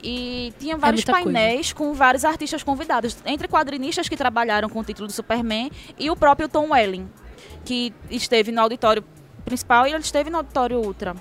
E tinha vários muita coisa. painéis com vários artistas convidados, entre quadrinistas que trabalharam com o título do Superman e o próprio Tom Welling, que esteve no auditório principal e ele esteve no auditório Ultra.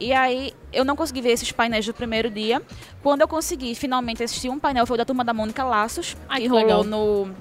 E aí, eu não consegui ver esses painéis do primeiro dia. Quando eu consegui finalmente assistir um painel, foi o da turma da Mônica Laços, Ai, que que legal. rolou no,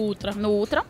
Ultra. no Ultra,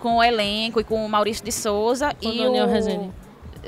com o elenco e com o Maurício de Souza Com o e Daniel o Rezende.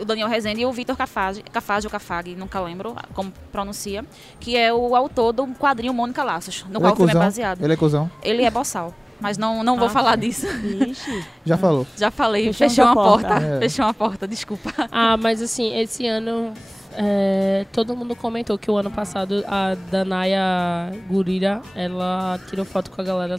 o Daniel Rezende e o Vitor Cafage, Cafage ou Cafag, nunca lembro como pronuncia, que é o autor do quadrinho Mônica Laços, no Ele qual é o filme é baseado. Ele é cuzão? Ele é boçal, mas não, não vou Ah, falar disso. Vixe. Já falou. Já falei, Fechamos fechou a uma porta. porta. É. Fechou uma porta, desculpa. Ah, mas assim, esse ano é, todo mundo comentou que o ano passado a Danaya Gurira, ela tirou foto com a galera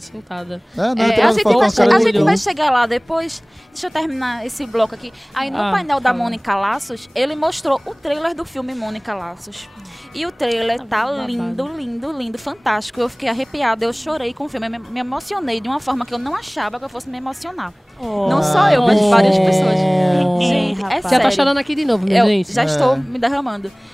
sentada. É, não, É, tirando a gente, foto com vai, a gente vai chegar lá depois. Deixa eu terminar esse bloco aqui. Aí no Ah, painel da. Mônica Laços, ele mostrou o trailer do filme Mônica Laços. E o trailer Tá tá lindo, lindo, lindo, fantástico. Eu fiquei arrepiada, eu chorei com o filme, eu me, me emocionei de uma forma que eu não achava que eu fosse me emocionar. Não só eu, mas várias pessoas. Oh. Gente, é. Já tá chorando aqui de novo, minha Eu gente. já É. estou me derramando.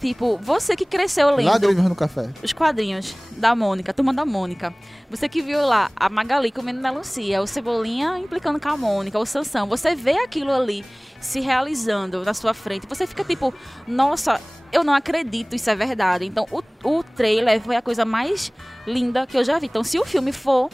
Tipo, você que cresceu lendo Lágrimas no café. os quadrinhos da Mônica, a turma da Mônica. Você que viu lá a Magali comendo melancia, o Cebolinha implicando com a Mônica, o Sansão. Você vê aquilo ali se realizando na sua frente. Você fica tipo, nossa, eu não acredito, isso é verdade. Então, o, o trailer foi a coisa mais linda que eu já vi. Então, se o filme for,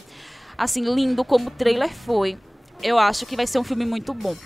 assim, lindo como o trailer foi, eu acho que vai ser um filme muito bom.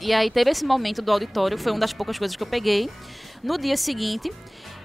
E aí teve esse momento do auditório, foi uma das poucas coisas que eu peguei. No dia seguinte,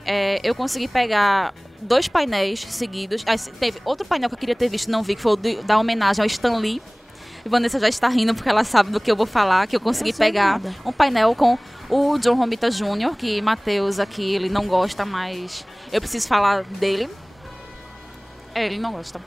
é, eu consegui pegar dois painéis seguidos. Aí teve outro painel que eu queria ter visto, não vi, que foi o do- da homenagem ao Stan Lee. E Vanessa já está rindo porque ela sabe do que eu vou falar, que eu consegui Eu pegar nada. um painel com o John Romita Jr., que Matheus aqui, ele não gosta, mas eu preciso falar dele. É, ele não gosta.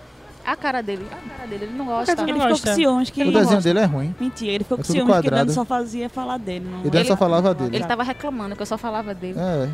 A cara dele, a cara dele, ele não gosta. Ele Ele não ficou gosta. com ciúmes que O ele desenho dele é ruim. Mentira, ele ficou É com tudo ciúmes que quadrado. Dani só fazia falar dele. Não. E Dani só falava dele. Ele tava reclamando que eu só falava dele. É.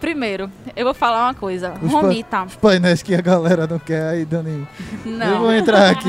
Primeiro, eu vou falar uma coisa. Os pa- Romita. Os painéis que a galera não quer, aí Dani. Eu Não. vou entrar aqui.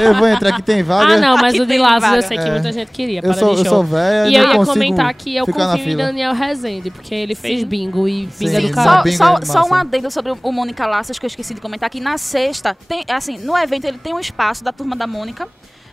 Eu vou entrar aqui, tem vaga. Ah, não, mas Aqui o de Laços eu sei que É. muita gente queria. Eu sou, eu sou velho, E eu ia comentar que eu confio em. Daniel Rezende, porque ele fez Sim. bingo e bingo é Sim, do só- caralho. Só, Bingo só, é só um adendo sobre o Mônica Laças que eu esqueci de comentar aqui. Na sexta, tem, assim, no evento ele tem um espaço da turma da Mônica,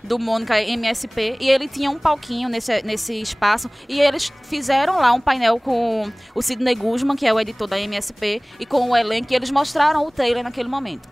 do Mônica MSP, e ele tinha um palquinho nesse, nesse espaço. E eles fizeram lá um painel com o Sidney Guzman, que é o editor da MSP, e com o elenco, e eles mostraram o trailer naquele momento.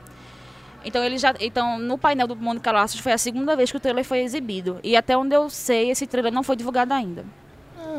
Então, ele já, então, no painel do Mônica Laços foi a segunda vez que o trailer foi exibido. E até onde eu sei, esse trailer não foi divulgado ainda.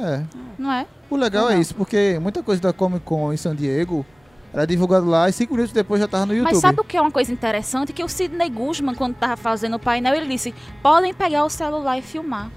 É. Não é? O legal é isso, porque muita coisa da Comic Con em San Diego era divulgado lá e cinco minutos depois já tava no YouTube. Mas sabe o que é uma coisa interessante? Que o Sidney Guzman, quando tava fazendo o painel, ele disse: podem pegar o celular e filmar.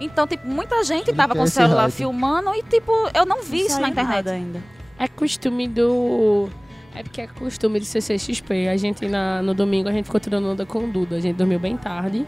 Então, tipo, muita gente Ele tava quer com o celular hype. filmando e, tipo, eu não vi isso saiu na internet. ainda. É costume do. É porque é costume do CCXP. A gente na, no domingo a gente ficou tirando onda com o Duda. A gente dormiu bem tarde.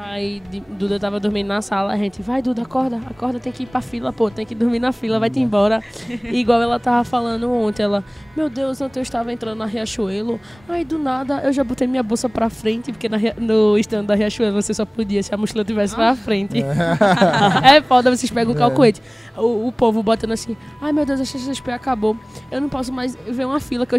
Aí Duda tava dormindo na sala, a gente, vai Duda, acorda, acorda, tem que ir pra fila, pô, tem que dormir na fila, vai-te embora. Igual ela tava falando ontem, ela, meu Deus, ontem eu estava entrando na Riachuelo, aí do nada eu já botei minha bolsa pra frente, porque na no stand da Riachuelo você só podia se a mochila tivesse pra frente. é foda, vocês pegam o calculete. O, o povo botando assim, ai meu Deus, a CCXP acabou, eu não posso mais ver uma fila que eu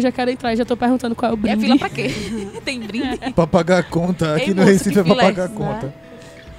já quero entrar, e já tô perguntando qual é o brinde. fila pra quê? Tem brinde? Pra pagar a conta. Aqui Ei, no moço, Recife é pra filé, pagar a conta.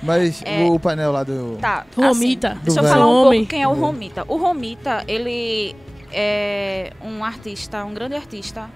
Mas É. o painel lá do. Tá. Romita. Assim, deixa eu falar um pouco quem é o Romita. O Romita, ele é um artista, um grande artista.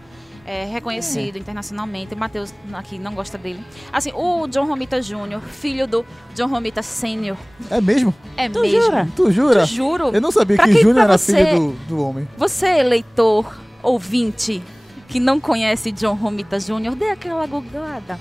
é, reconhecido internacionalmente. O Matheus aqui não gosta dele. Assim, o John Romita Jr., filho do John Romita Sênior, É mesmo? é Tu mesmo. jura? Tu jura? Eu juro. Eu não sabia Pra que quem- Júnior era você- filho do, do homem. Você, leitor, ouvinte, que não conhece John Romita Jr., dê aquela googlada.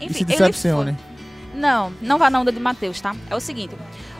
E Enfim, se ele decepcione. foi- Não, não vá na onda de Matheus, tá? É o seguinte,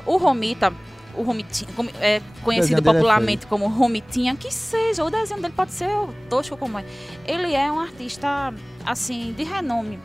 o Romita, o Romitinha, é conhecido é popularmente como Romitinha, que seja, o desenho dele pode ser tosco como é. Ele é um artista, assim, de renome.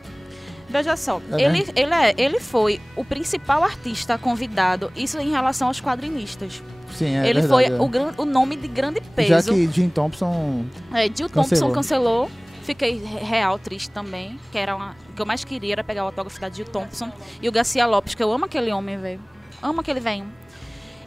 Veja só, É ele, ele, é, ele foi o principal artista convidado, isso em relação aos quadrinistas. Sim, é ele verdade, foi é. o, o nome de grande peso. Já que Jim Thompson. É, Cancelou. Thompson cancelou. Fiquei re- real triste também. Que era uma, o que eu mais queria era pegar o autógrafo da Jill Thompson. E o Garcia Lopes, que eu amo aquele homem, velho. Amo aquele velho.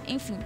Enfim.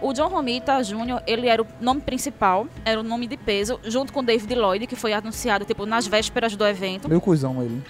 O John Romita Jr., ele era o nome principal, era o nome de peso, junto com David Lloyd, que foi anunciado, tipo, nas vésperas do evento. Meio cuzão ele.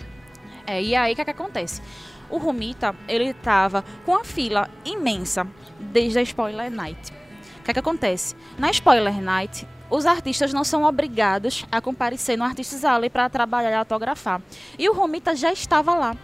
É, e aí o que, é que acontece? O Romita, ele tava com a fila imensa desde a Spoiler Night. O que, é que acontece? Na Spoiler Night, os artistas não são obrigados a comparecer no Artistas Alley para trabalhar e autografar. E o Romita já estava lá,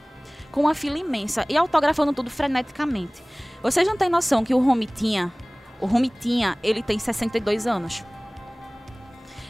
com uma fila imensa e autografando tudo freneticamente. Vocês não têm noção que o Romitinha, o Romitinha, ele tem 62 anos.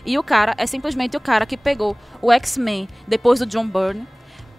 E o cara é simplesmente o cara que pegou o X-Men depois do John Byrne,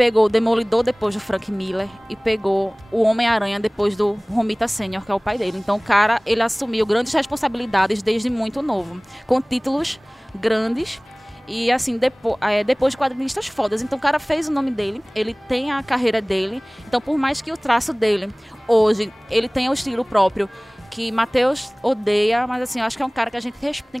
pegou o Demolidor depois do Frank Miller e pegou o Homem-Aranha depois do Romita Senior, que é o pai dele. Então o cara, ele assumiu grandes responsabilidades desde muito novo, com títulos grandes e assim, depo é, depois de quadrinistas fodas. Então o cara fez o nome dele, ele tem a carreira dele. Então por mais que o traço dele hoje, ele tenha o estilo próprio que Matheus odeia, mas assim, eu acho que é um cara que a gente tem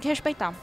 que respeitar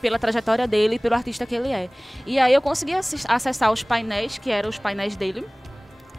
pela trajetória dele e pelo artista que ele é. E aí eu consegui acessar os painéis, que eram os painéis dele.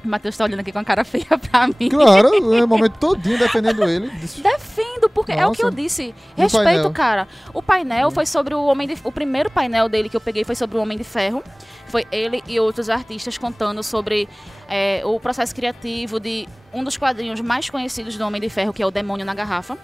O Matheus tá olhando aqui com a cara feia pra mim. Claro, é o momento todinho defendendo ele. Defendo, porque é o que eu Nossa. disse. O Respeito, cara. O painel foi sobre o Homem de O primeiro painel dele que eu peguei foi sobre o Homem de Ferro. Foi ele e outros artistas contando sobre é, o processo criativo de um dos quadrinhos mais conhecidos do Homem de Ferro, que é o Demônio na Garrafa.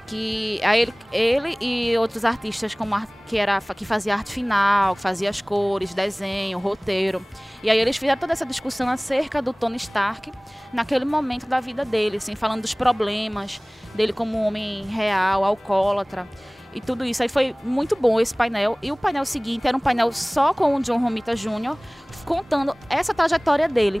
Que aí ele, ele e outros artistas como ar- que era que fazia arte final, que fazia as cores, desenho, roteiro. E aí eles fizeram toda essa discussão acerca do Tony Stark naquele momento da vida dele, assim, falando dos problemas dele como um homem real, alcoólatra e tudo isso. Aí foi muito bom esse painel. E o painel seguinte era um painel só com o John Romita Jr., contando essa trajetória dele.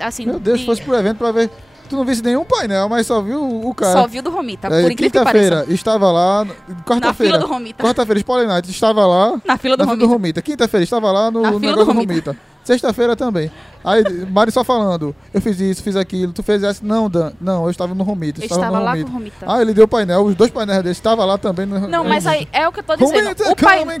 Assim, Meu Deus, de- se fosse pro evento pra ver. Tu não visse nenhum painel, mas só viu o o cara. só viu do Romita, É, por incrível que pareça. Quinta-feira estava lá. Na fila Quarta-feira. do Romita. Quarta-feira, Spoiler Night, estava lá. Na fila do na Romita. Romita. Quinta-feira, estava lá no do negócio do Romita. Romita. Sexta-feira também. Aí, Mari só falando, eu fiz isso, fiz aquilo, tu fez essa. Não, Dan, não, eu estava no Romita. Eu estava no lá Romita. com o Romita. Ah, ele deu o painel, os dois painéis dele estavam lá também no Não, mas aí é o que eu tô dizendo. Romita, O, come,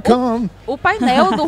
come. o painel do,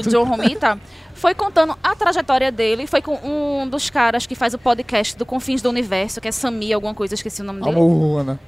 do John Romita foi contando a trajetória dele. Foi com um dos caras que faz o podcast do Confins do Universo, que é Sami, alguma coisa, esqueci o nome dele. Amor, Ana.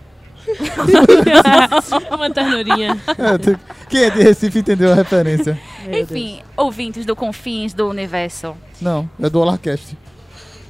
Uma ternurinha. É, tem- quem é de Recife entendeu a referência. Enfim, ouvintes do Confins do Universo. Não, é do Olarcast.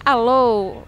Alô?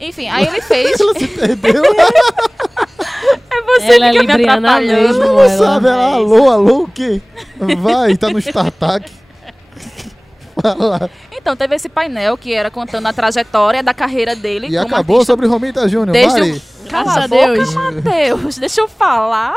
Enfim, aí ele fez. Ela se perdeu. é você Ela é que fica me atrapalhando. mesmo. Não ela sabe, ela, fez. alô, alô, o quê? Vai, tá no StarTac. Fala. Então, teve esse painel que era contando a trajetória da carreira dele. E como acabou artista. sobre Romita Júnior. Desde Mari. o... Cala a boca, Deus. Matheus. Deixa eu falar.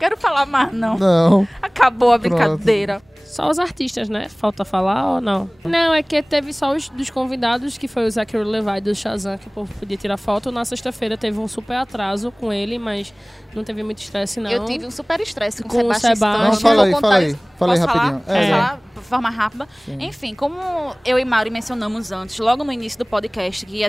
Quero falar mais, não. Não. Acabou a Pronto. brincadeira. Só os artistas, né? Falta falar ou não? Não, é que teve só os dos convidados, que foi o Zachary Levi do Shazam, que o povo podia tirar foto. Na sexta-feira teve um super atraso com ele, mas não teve muito estresse, não. Eu tive um super estresse com, Com o Sebastião Sebastião. Não, fala aí, fala aí. Fala aí Posso falar? rapidinho. Posso É. falar de forma rápida? Sim. Enfim, como eu e Mauri mencionamos antes, logo no início do podcast, que a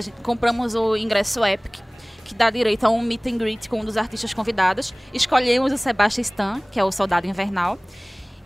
gente compramos o ingresso Epic, que dá direito a um meet and greet com um dos artistas convidados. Escolhemos o Sebastian Stan, que é o Soldado Invernal.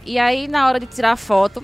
E aí, na hora de tirar a foto,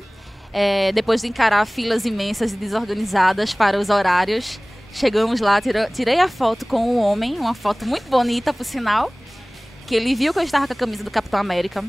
é, depois de encarar filas imensas e desorganizadas para os horários, chegamos lá, tira- tirei a foto com o homem, uma foto muito bonita, por sinal, que ele viu que eu estava com a camisa do Capitão América.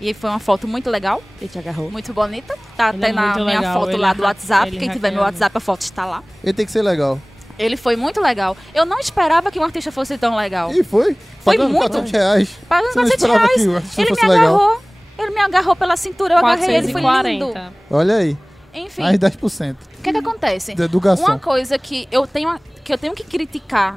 E foi uma foto muito legal, Ele te agarrou. muito bonita. Tá Ele até é na minha legal, foto ele lá é do ha- WhatsApp. Quem tiver meu. WhatsApp, a foto está lá. Ele tem que ser legal. Ele foi muito legal. Eu não esperava que um artista fosse tão legal. E foi. Foi Pagando muito. 400 reais. Pagando Você não 400 esperava reais. que o artista Ele me fosse legal. agarrou. Ele me agarrou pela cintura, eu agarrei ele, foi lindo. 440. Olha aí. Enfim, Mais 10% o que que acontece? do garçom. Uma coisa que eu tenho que eu tenho que criticar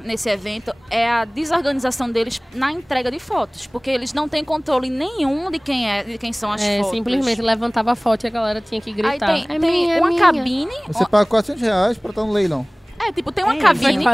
nesse evento é a desorganização deles na entrega de fotos, porque eles não têm controle nenhum de quem é, de quem são as É, fotos. simplesmente levantava a foto e a galera tinha que Aí gritar. tem, é tem minha, é uma minha. cabine, Você paga 400 reais pra estar no leilão. É, tipo, tem uma É, cabine,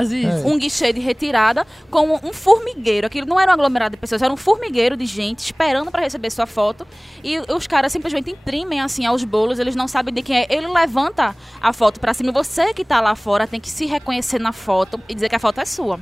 um guichê de retirada com um formigueiro. Aquilo não era um aglomerado de pessoas, era um formigueiro de gente esperando para receber sua foto. E os caras simplesmente imprimem assim aos bolos, eles não sabem de quem é. Ele levanta a foto para cima. Você que tá lá fora tem que se reconhecer na foto e dizer que a foto é sua.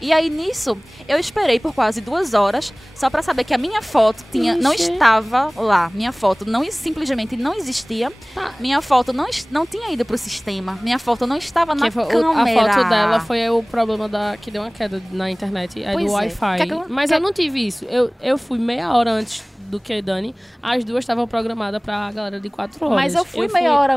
E aí nisso, eu esperei por quase duas horas só para saber que a minha foto tinha, não estava lá. Minha foto não simplesmente não existia. Tá. Minha foto não, não tinha ido pro sistema. Minha foto não estava na Que foi- o- câmera. a foto dela foi o problema da que deu uma queda na internet, é Pois do é. Wi-Fi. Que eu- Mas quer- eu não tive isso. Eu, eu fui meia hora antes do que Dani. As duas estavam programadas pra galera de quatro horas. Mas eu fui meia hora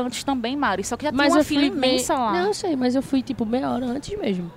antes também, Mari. Só que já tinha Mas uma eu fila fui imensa lá. Não, eu sei, mas eu fui tipo meia hora antes mesmo.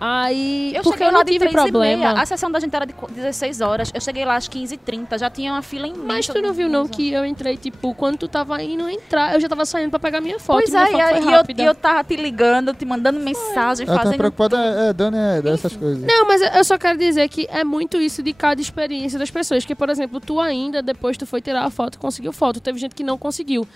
Aí, Eu porque cheguei eu não lá de tive 3 problema. meia. A sessão da gente era de qu- 16 horas. Eu cheguei lá às 15h30. Já tinha uma fila imensa. Mas tu não viu não que eu entrei, tipo, quando tu tava indo entrar, eu já tava saindo pra pegar minha foto. Pois minha é, foto e, foi e eu, rápida. e eu tava te ligando, te mandando mensagem, tá fazendo. preocupada, é, é, Dani é dessas coisas. Não, mas eu só quero dizer que é muito isso de cada experiência das pessoas. Que, por exemplo, tu ainda, depois tu foi tirar a foto, conseguiu foto. Teve gente que não conseguiu.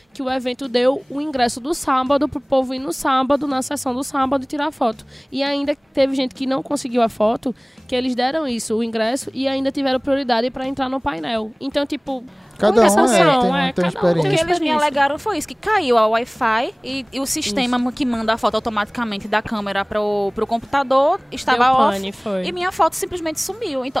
Que o evento deu o ingresso do sábado pro povo ir no sábado, na sessão do sábado, tirar foto. E ainda teve gente que não conseguiu a foto, que eles deram isso, o ingresso, e ainda tiveram prioridade pra entrar no painel. Então, tipo, Cada um é, tem, é, tem cada um O que eles me alegaram foi isso, que caiu a Wi-Fi e, e o sistema que manda a foto automaticamente da câmera pro, pro computador estava deu off. pane, foi. E minha foto simplesmente sumiu. Então,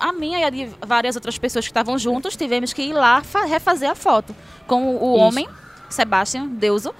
a minha e a de várias outras pessoas que estavam juntos, tivemos que ir lá fa- refazer a foto. Com o Isso. homem, Sebastian Deuso.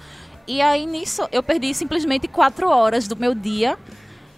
E aí, nisso, eu perdi simplesmente quatro horas do meu dia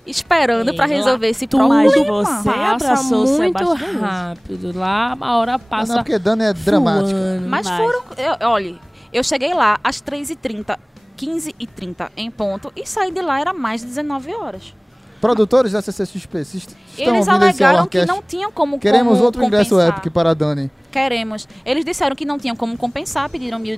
esperando pra Ela- resolver esse Tu, problema. você Passa muito rápido. Lá, a hora Não, passa porque Dani é dramática. voando. Mas Mas- foram. Eu, olha, eu cheguei lá às 3h30, 15h30 em ponto e saí de lá era mais de 19 horas. Produtores da CCXP, se estão Eles alegaram que não tinham como queremos como outro ingresso compensar. Epic para a Dani. Queremos. Eles disseram que não tinham como compensar, pediram mil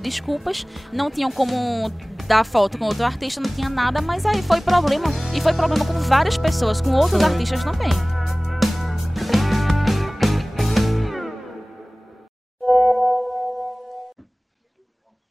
desculpas, não tinham como dar foto com outro artista, não tinha nada, mas aí foi problema. E foi problema com várias pessoas, com outros Foi. artistas também.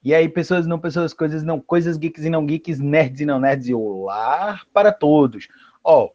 E aí, pessoas não pessoas, coisas não, coisas geeks e não geeks, nerds e não nerds, e olá para todos. Ó,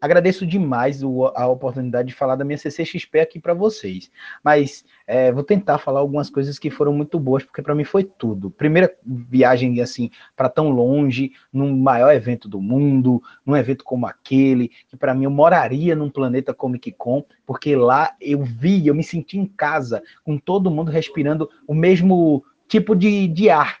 agradeço demais o- a oportunidade de falar da minha CCXP aqui para vocês. Mas é, vou tentar falar algumas coisas que foram muito boas, porque para mim foi tudo. Primeira viagem assim para tão longe, num maior evento do mundo, num evento como aquele, que para mim eu moraria num planeta Comic Con, porque lá eu vi, eu me senti em casa, com todo mundo respirando o mesmo tipo de, de ar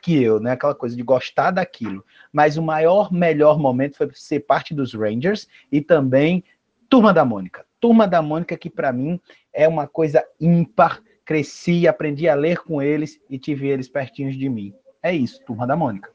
que eu, né? Aquela coisa de gostar daquilo. Mas o maior, melhor momento foi ser parte dos Rangers e também Turma da Mônica. Turma da Mônica, que para mim é uma coisa ímpar. Cresci, aprendi a ler com eles e tive eles pertinhos de mim. É isso, Turma da Mônica.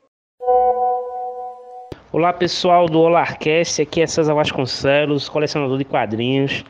Olá pessoal do Olarcast, aqui é César Vasconcelos, colecionador de quadrinhos,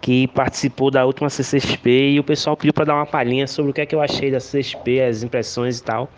que participou da última CCXP e o pessoal pediu para dar uma palhinha sobre o que é que eu achei da CCXP, as impressões e tal.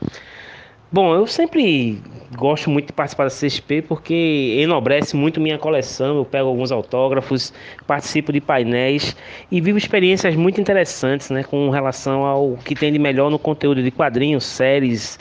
Bom, eu sempre gosto muito de participar da CCXP porque enobrece muito minha coleção. Eu pego alguns autógrafos, participo de painéis e vivo experiências muito interessantes né, com relação ao que tem de melhor no conteúdo de quadrinhos, séries,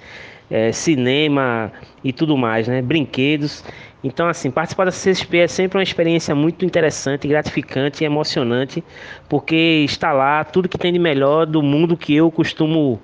eh, cinema e tudo mais, né? Brinquedos. Então, assim, participar da CCXP é sempre uma experiência muito interessante, gratificante e emocionante, porque está lá tudo que tem de melhor do mundo que eu costumo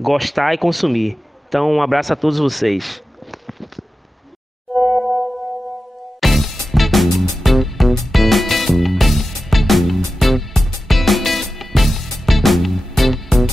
gostar e consumir. Então, um abraço a todos vocês.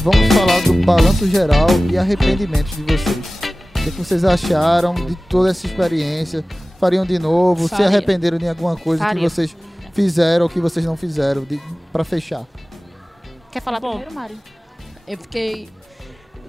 Vamos falar do balanço geral e arrependimentos de vocês. O que, que vocês acharam de toda essa experiência? Fariam de novo? Se Faria. arrependeram de alguma coisa Faria. que vocês fizeram ou que vocês não fizeram? Pra fechar. Quer falar Bom. primeiro, Mari? Eu fiquei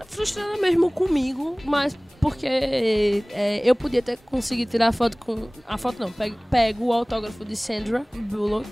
frustrada mesmo comigo, mas porque é, eu podia ter conseguido tirar a foto com. A foto não, pego, pego o autógrafo de Sandra Bullock,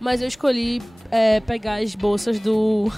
mas eu escolhi é, pegar as bolsas do.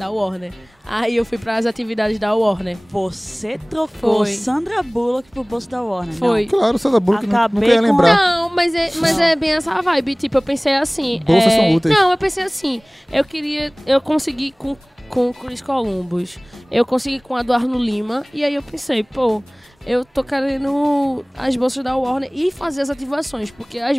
Da Warner. Aí eu fui para as atividades da Warner. Você trocou Foi. Sandra Bullock pro bolso da Warner. Foi. Claro, Sandra Bullock não, Acabei ia com- lembrar. Não, mas é, mas Não. é bem essa vibe. Tipo, eu pensei assim. Bolsas é, são úteis. Não, eu pensei assim. Eu queria. Eu consegui com com o Chris Columbus. Eu consegui com a do Arno Lima. E aí eu pensei, pô, eu tô querendo as bolsas da Warner e fazer as ativações. Porque as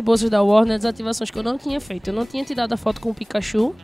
bolsas da Warner, as ativações que eu não tinha feito. Eu não tinha tirado a foto com o Pikachu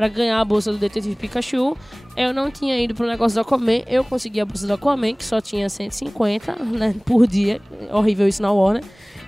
pra ganhar a bolsa do Detetive Pikachu. Eu não tinha ido pro negócio do Aquaman. Eu consegui a bolsa do Aquaman, que só tinha 150 né, por dia. Horrível isso na Warner.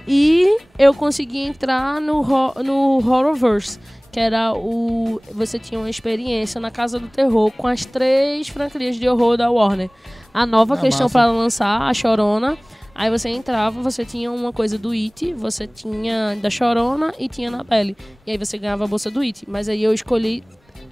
E eu consegui entrar no, no Horrorverse, que era o. Você tinha uma experiência na Casa do Terror com as três franquias de horror da Warner. A nova Ah, questão para lançar, a Chorona. Aí você entrava, você tinha uma coisa do It, você tinha da Chorona e tinha na pele. E aí você ganhava a bolsa do It. Mas aí eu escolhi.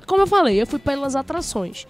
Como eu falei, eu fui pelas atrações.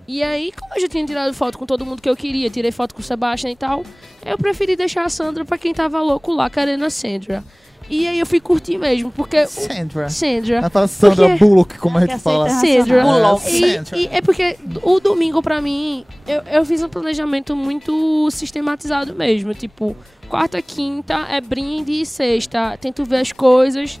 E aí, como eu já tinha tirado foto com todo mundo que eu queria, tirei foto com o Sebastian e tal, eu preferi deixar a Sandra pra quem tava louco lá, querendo a Sandra. E aí eu fui curtir mesmo, porque. o- Sandra. Sandra. Ela fala Sandra Porque- Bullock, como a gente fala. Sandra. Bullock. E, Sandra. e é porque o domingo, pra mim, eu, eu fiz um planejamento muito sistematizado mesmo. Tipo, quarta, quinta é brinde e sexta. Tento ver as coisas.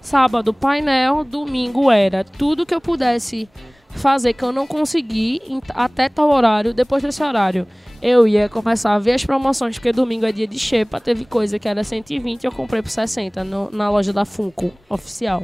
Sábado, painel. Domingo era tudo que eu pudesse fazer que eu não consegui até tal horário. Depois desse horário, eu ia começar a ver as promoções, porque domingo é dia de Xepa. Teve coisa que era 120 eu comprei por 60 no- na loja da Funko oficial.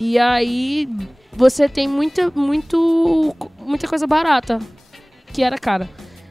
E aí você tem muita, muito, muita coisa barata, que era cara,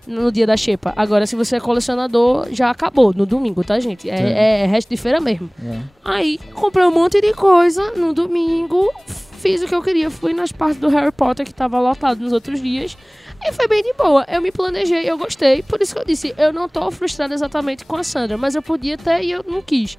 no dia da Xepa. Agora, se você é colecionador, já acabou no domingo, tá, gente? É, é resto de feira mesmo. É. Aí comprei um monte de coisa no domingo, fiz o que eu queria, fui nas partes do Harry Potter que tava lotado nos outros dias. E foi bem de boa. Eu me planejei, eu gostei. Por isso que eu disse, eu não tô frustrada exatamente com a Sandra, mas eu podia ter e eu não quis.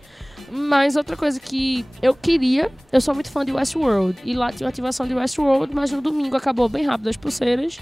Mas outra coisa que eu queria, eu sou muito fã de Westworld. E lá tinha uma ativação de Westworld, mas no domingo acabou bem rápido as pulseiras.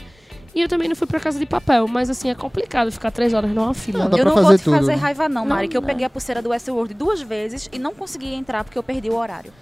E eu também não fui pra casa de papel, mas assim, é complicado ficar três horas numa fila. Dá eu não vou fazer te tudo. fazer raiva não, Não, Mari, que eu não. peguei a pulseira do Westworld duas vezes e não consegui entrar porque eu perdi o horário.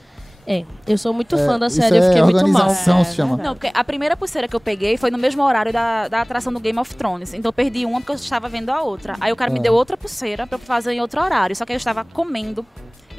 É, eu sou muito É, fã da isso série, eu é fiquei muito mal. organização, se chama. Não, porque a primeira pulseira que eu peguei foi no mesmo horário da, da atração do Game of Thrones. Então eu perdi uma porque eu estava vendo a outra. Aí o cara me Ah. deu outra pulseira pra eu fazer em outro horário. Só que eu estava comendo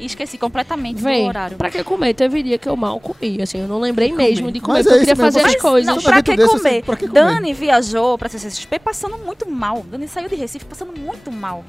e esqueci completamente do Véi, horário. pra que comer? Teve dia que eu mal comi, assim, eu não lembrei mesmo de comer, Mas porque é eu queria mesmo, fazer as coisas. Não, pra que desse, comer? assim, pra que comer? Dani viajou pra CCXP passando muito mal. Dani saiu de Recife passando muito mal.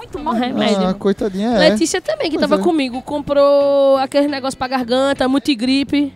Muito mal. Remédio. Ah, coitadinha, é. Letícia também, que Pois tava é. comigo, comprou aquele negócio pra garganta, multigripe.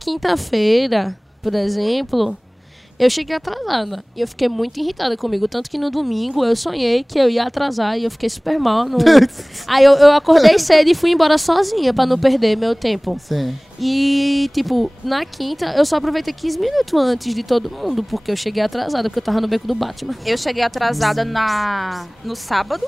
Quinta-feira, por exemplo, eu cheguei atrasada. E eu fiquei muito irritada comigo. Tanto que no domingo eu sonhei que eu ia atrasar e eu fiquei super mal. no- Aí eu, eu acordei cedo e fui embora sozinha pra não perder meu tempo. Sim. E, tipo, na quinta eu só aproveitei 15 minutos antes de todo mundo, porque eu cheguei atrasada, porque eu tava no beco do Batman. Eu cheguei atrasada na, no sábado.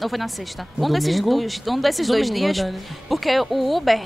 Ou foi na sexta? No um, desses, dois, um desses dois Domingo, dias. Dani. Porque o Uber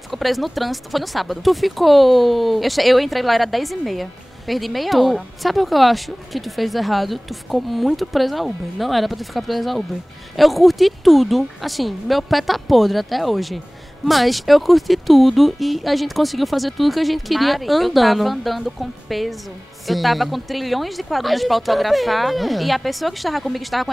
ficou preso no trânsito. Foi no sábado. Tu ficou. Eu, eu entrei lá, era 10 e meia. Perdi meia Tu, hora. sabe o que eu acho que tu fez errado? Tu ficou muito presa a Uber. Não era pra tu ficar presa a Uber. Eu curti tudo. Assim, meu pé tá podre até hoje. Mas eu curti tudo e a gente conseguiu fazer tudo que a gente queria Mari, eu andando. tava andando com peso. Sim. Eu tava com trilhões de quadrinhos pra autografar. né? E a pessoa que estava comigo estava com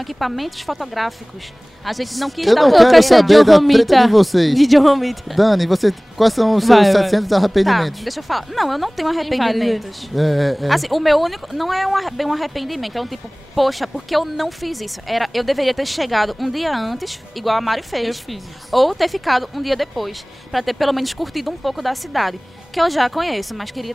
equipamentos fotográficos. A gente não quis Eu dar não quero saber da treta de vocês. De John Romita. Dani, você, quais são os Vai, seus vai. 700 Tá, arrependimentos? deixa eu falar. Não, eu não tenho arrependimentos. É, é. Assim, o meu único. Não é um, bem um arrependimento. É um tipo, poxa, porque eu não fiz isso? Era, eu deveria ter chegado um dia antes, igual a Mari Eu fez. fiz isso. Ou ter ficado um dia depois. Pra ter pelo menos curtido um pouco da cidade. Que eu já conheço, mas queria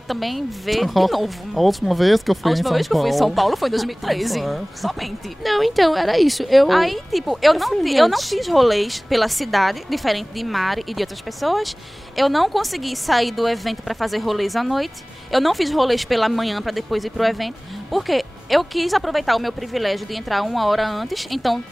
também ver de novo. A última vez que eu fui em última São vez que eu fui em Paulo. São Paulo foi em 2013. É. Somente. Não, então, era isso. Eu. Aí, tipo, eu, Eu não, ti- eu não fiz rolês pela cidade, diferente de Mari e de outras pessoas. Eu não consegui sair do evento pra fazer rolês à noite. Eu não fiz rolês pela manhã pra depois ir pro evento. Porque eu quis aproveitar o meu privilégio de entrar uma hora antes. Então,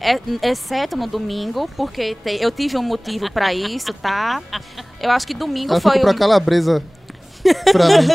é- exceto no domingo, porque te- eu tive um motivo pra isso, tá? Eu acho que domingo Ela foi. ficou pra o- calabresa pra mim.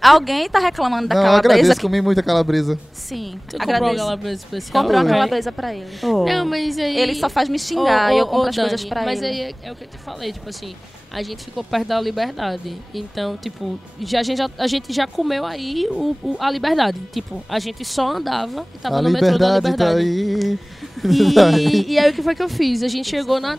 Alguém tá reclamando da Não, eu calabresa. agradeço, que- comi muita calabresa. Sim, Tu comprou agradeço. aquela coisa especial? Comprou a Vai. calabresa pra ele. Não, mas aí. Ele só faz me xingar e eu compro as coisas Dani, pra mas ele. aí é, é o que eu te falei, tipo assim, a gente ficou perto da liberdade. Então, tipo, já, a, gente já, a gente já comeu aí o, o- a liberdade. Tipo, a gente só andava e tava a no metrô da liberdade tá aí. E, e aí o que foi que eu fiz? A gente chegou na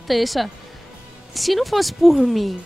terça. Se não fosse por mim,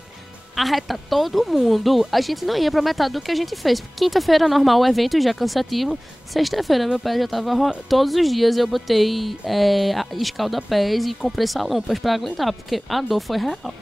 arretar todo mundo, a gente não ia pra metade do que a gente fez. Quinta-feira, normal, o evento já cansativo. Sexta-feira, meu pé já tava. Todos os dias eu botei é, escalda-pés e comprei salompas pra aguentar, porque a dor foi real.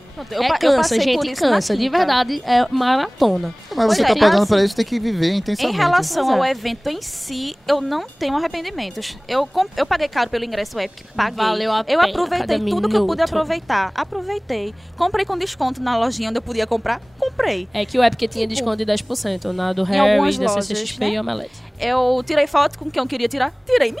Eu é eu cansa, passei por gente, cansa. De verdade, é maratona. Mas você Pois tá é, pagando assim, pra isso, tem que viver Em intensamente. relação Pois é. ao evento em si, eu não tenho arrependimentos. Eu, eu paguei caro pelo ingresso Epic, paguei. Valeu a eu pena aproveitei cada tudo que eu pude minuto. aproveitar. Aproveitei. Comprei com desconto na lojinha onde eu podia comprar. Comprei. É que o Epic tinha desconto de 10% na do Em Harry, da CCXP né? e Omelete. Eu tirei foto com quem eu queria tirar. Tirei. Me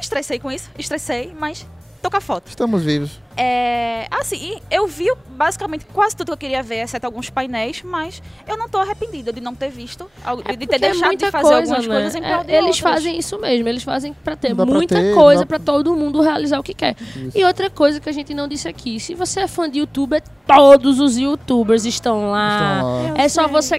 estressei com isso. Estressei, mas tô com a foto. Estamos vivos. É, assim, eu vi basicamente quase tudo que eu queria ver, exceto alguns painéis, mas eu não tô arrependida de não ter visto, al- de ter É é deixado muita de fazer coisa, algumas né? coisas em É, prol de Eles outras. fazem isso mesmo, eles fazem pra ter pra muita ter, coisa dá- pra todo mundo realizar o que quer. E outra coisa que a gente não disse aqui, se você é fã de youtuber, todos os youtubers estão lá. Estão lá. É só você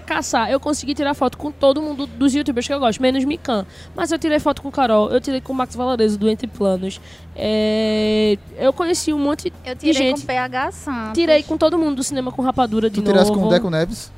caçar. Eu consegui tirar foto com todo mundo dos youtubers que eu gosto, menos Mikan. Mas eu tirei foto com Carol, eu tirei com o Max Valarezo do Entre Planos. É, Eu conheci um monte Eu tirei gente. com PH Santos. Tirei com todo mundo do cinema com rapadura de Tu novo. com o Deco Neves?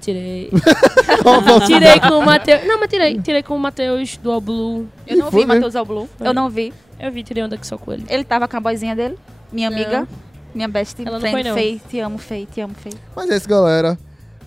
Tirei. Tirei com o Matheus. Não, mas tirei. Tirei com o Matheus do All Blue. Eu não Foi vi mesmo? Matheus Al Blue. Eu não vi. Eu vi, tirei onda que só com ele. Ele tava com a boizinha dele, minha Não. amiga, minha best Ela não friend, foi, não. Fei. Te amo, Fei, te amo, Fei. Mas é isso, galera.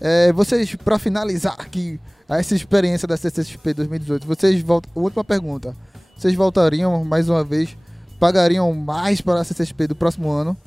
É, vocês, pra finalizar aqui essa experiência da CCXP 2018, vocês voltam. Última pergunta. Vocês voltariam mais uma vez? Pagariam mais para a CCXP do próximo ano?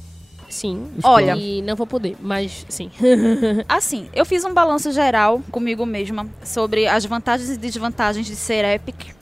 Sim. Os Olha. planos? E não vou poder, mas sim. Assim, eu fiz um balanço geral comigo mesma sobre as vantagens e desvantagens de ser Epic.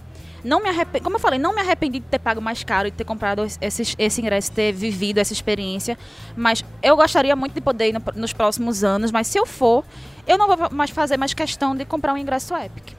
Não me arrependi, como eu falei, não me arrependi de ter pago mais caro e ter comprado esse, esse ingresso, ter vivido essa experiência. Mas eu gostaria muito de poder ir no- nos próximos anos. Mas se eu for, eu não vou mais fazer mais questão de comprar um ingresso Epic.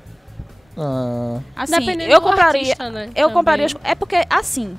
Ah, Assim, Dependendo eu do compraria. artista, né, eu também. compraria. É porque, assim.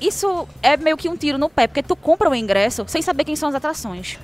Isso é meio que um tiro no pé, porque tu compra o ingresso sem saber quem são as atrações.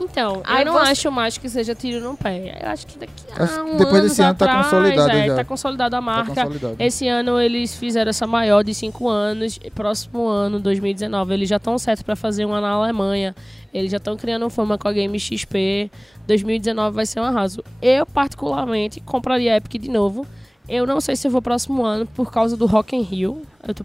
Então, Aí eu não você- acho mais que seja tiro no pé. Eu acho que daqui a um depois anos desse ano tá atrás, consolidado é, já. Tá consolidada a tá marca. consolidado. Esse ano eles fizeram essa maior de 5 anos. E Próximo ano, 2019, eles já estão certos para fazer uma na Alemanha. Eles já estão criando fama com a Game XP. 2019 vai ser um arraso. Eu, particularmente, compraria Epic de novo. Eu não sei se eu vou próximo ano por causa do Rock in Rio. Eu tô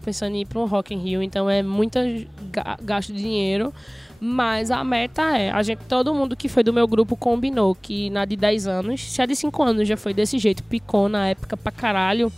pensando em ir para um Rock in Rio, então é muito ga- gasto de dinheiro. Mas a meta é, a gente, todo mundo que foi do meu grupo combinou que na de 10 anos, se a de 5 anos já foi desse jeito, picou na época pra caralho,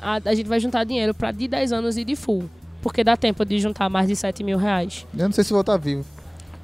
a, a gente vai juntar dinheiro pra de 10 anos e de full. Porque dá tempo de juntar mais de 7 mil reais. Eu não sei se vou estar vivo.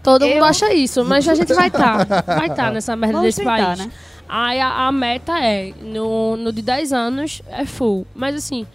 Todo mundo Eu- acha isso, mas a gente vai estar. Vai estar nessa merda Vamos desse tentar, país. né? Aí a, a meta é, no, no de 10 anos, é full. Mas assim,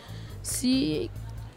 se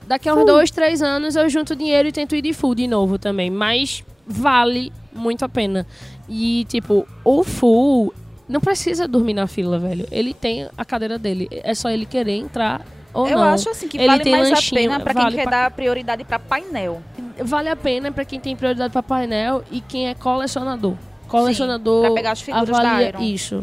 daqui a uns 2, 3 anos eu junto dinheiro e tento ir de full de novo também. Mas vale muito a pena. E tipo, o full não precisa dormir na fila, velho. Ele tem a cadeira dele. É só ele querer entrar ou eu não. acho assim que Ele vale mais lanchinho, a pena pra quem vale quer pra- dar prioridade pra painel. Vale a pena pra quem tem prioridade pra painel e quem é colecionador. Colecionador pra pegar as figuras da avalia Iron. isso.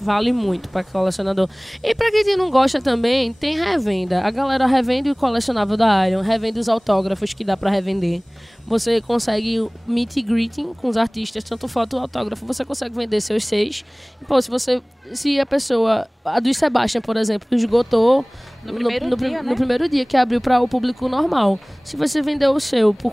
Vale muito pra colecionador. E pra quem não gosta também, tem revenda. A galera revende o colecionável da Iron, revende os autógrafos que dá pra revender. Você consegue meet and greeting com os artistas, tanto foto ou autógrafo, você consegue vender seus seis. E, pô, se você se a pessoa, a do Sebastian, por exemplo, esgotou No primeiro no, dia, no né? primeiro dia que abriu para o público normal. Se você vender o seu por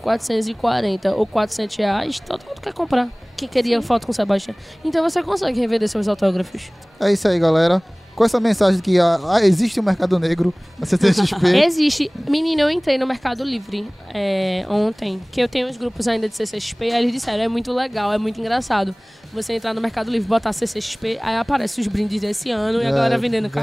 440 ou 400 reais, todo mundo quer comprar. Quem queria foto com o Sebastião. Então você consegue revender seus autógrafos. É isso aí, galera. Com essa mensagem de que ah, ah, existe um mercado negro na CCXP. Existe. Menina, eu entrei no Mercado Livre é, ontem, que eu tenho uns grupos ainda de CCXP, aí eles disseram, é muito legal, é muito engraçado. Você entrar no Mercado Livre, botar CCXP, aí aparece os brindes desse ano e a É, galera vendendo vendendo.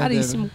caríssimo.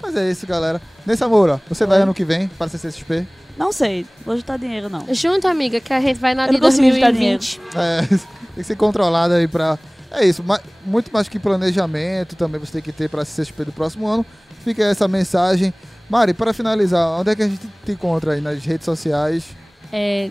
Mas é isso, galera. Nessa Moura, você vai ano que vem para a CCXP? Não sei, vou juntar dinheiro não. Junto, amiga, que a gente vai na Eu de não consigo juntar 2020. É, tem que ser controlado aí pra. É isso, muito mais que planejamento também você tem que ter pra CCXP do próximo ano. Fica essa mensagem. Mari, para finalizar, onde é que a gente te encontra aí nas redes sociais? É,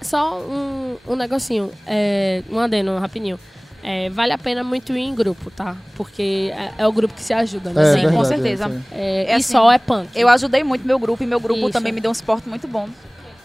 só um, um negocinho, é, um adendo rapidinho. É, vale a pena muito ir em grupo, tá? Porque é, é o grupo que se ajuda, né? É, Sim, verdade, com certeza. É, É e assim, só é punk. Eu ajudei muito meu grupo e meu grupo Isso. também me deu um suporte muito bom.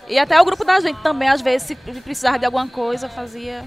E até o grupo da gente também, às vezes, se precisar de alguma coisa, fazia.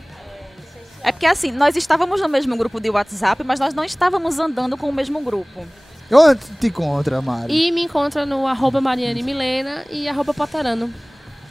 É porque assim, nós estávamos no mesmo grupo de WhatsApp, mas nós não estávamos andando com o mesmo grupo. Onde te encontra, Mari? E me encontra no arroba Mariane Milena e arroba Poterano.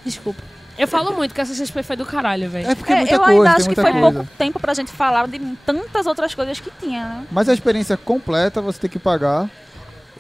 Desculpa. Eu falo muito que essa CXP foi do caralho, velho. É porque É, muita eu coisa, ainda acho que foi coisa. pouco tempo pra gente falar de tantas outras coisas que tinha, né? Mas a experiência completa você tem que pagar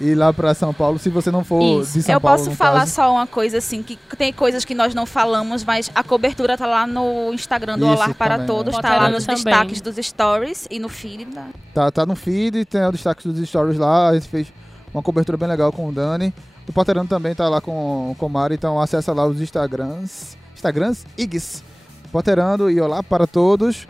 ir lá pra São Paulo se você não for Isso. de São eu Paulo. posso no falar caso. só uma coisa assim, que tem coisas que nós não falamos, mas a cobertura tá lá no Instagram do Isso Olar para também, Todos, né? tá lá nos também. destaques dos stories e no feed. Da... Tá, tá no feed, tem o destaque dos stories lá. A gente fez uma cobertura bem legal com o Dani. O Poterano também tá lá com, com o Mari, então acessa lá os Instagrams. Instagrams, Igs. Poterando e olá para todos.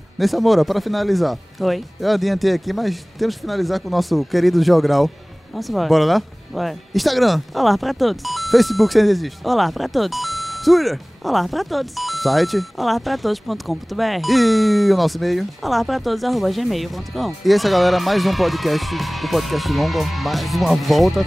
Nesse amor, para finalizar. Oi. Eu adiantei aqui, mas temos que finalizar com o nosso querido Geogral. Nossa, bora. Bora lá? Vai. Instagram, Olá pra todos. Facebook, se ainda existe. Olá pra todos. Twitter, Olá pra todos. site Olá pra todos.com.br. e o nosso e-mail. Olá pra todos, arroba gmail.com. E essa galera, mais um podcast, o podcast longo, mais uma volta,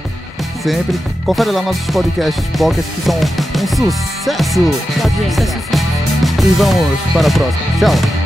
sempre. Confere lá nossos podcasts pockets que são um sucesso. Tchau, gente. E vamos para a próxima. Tchau.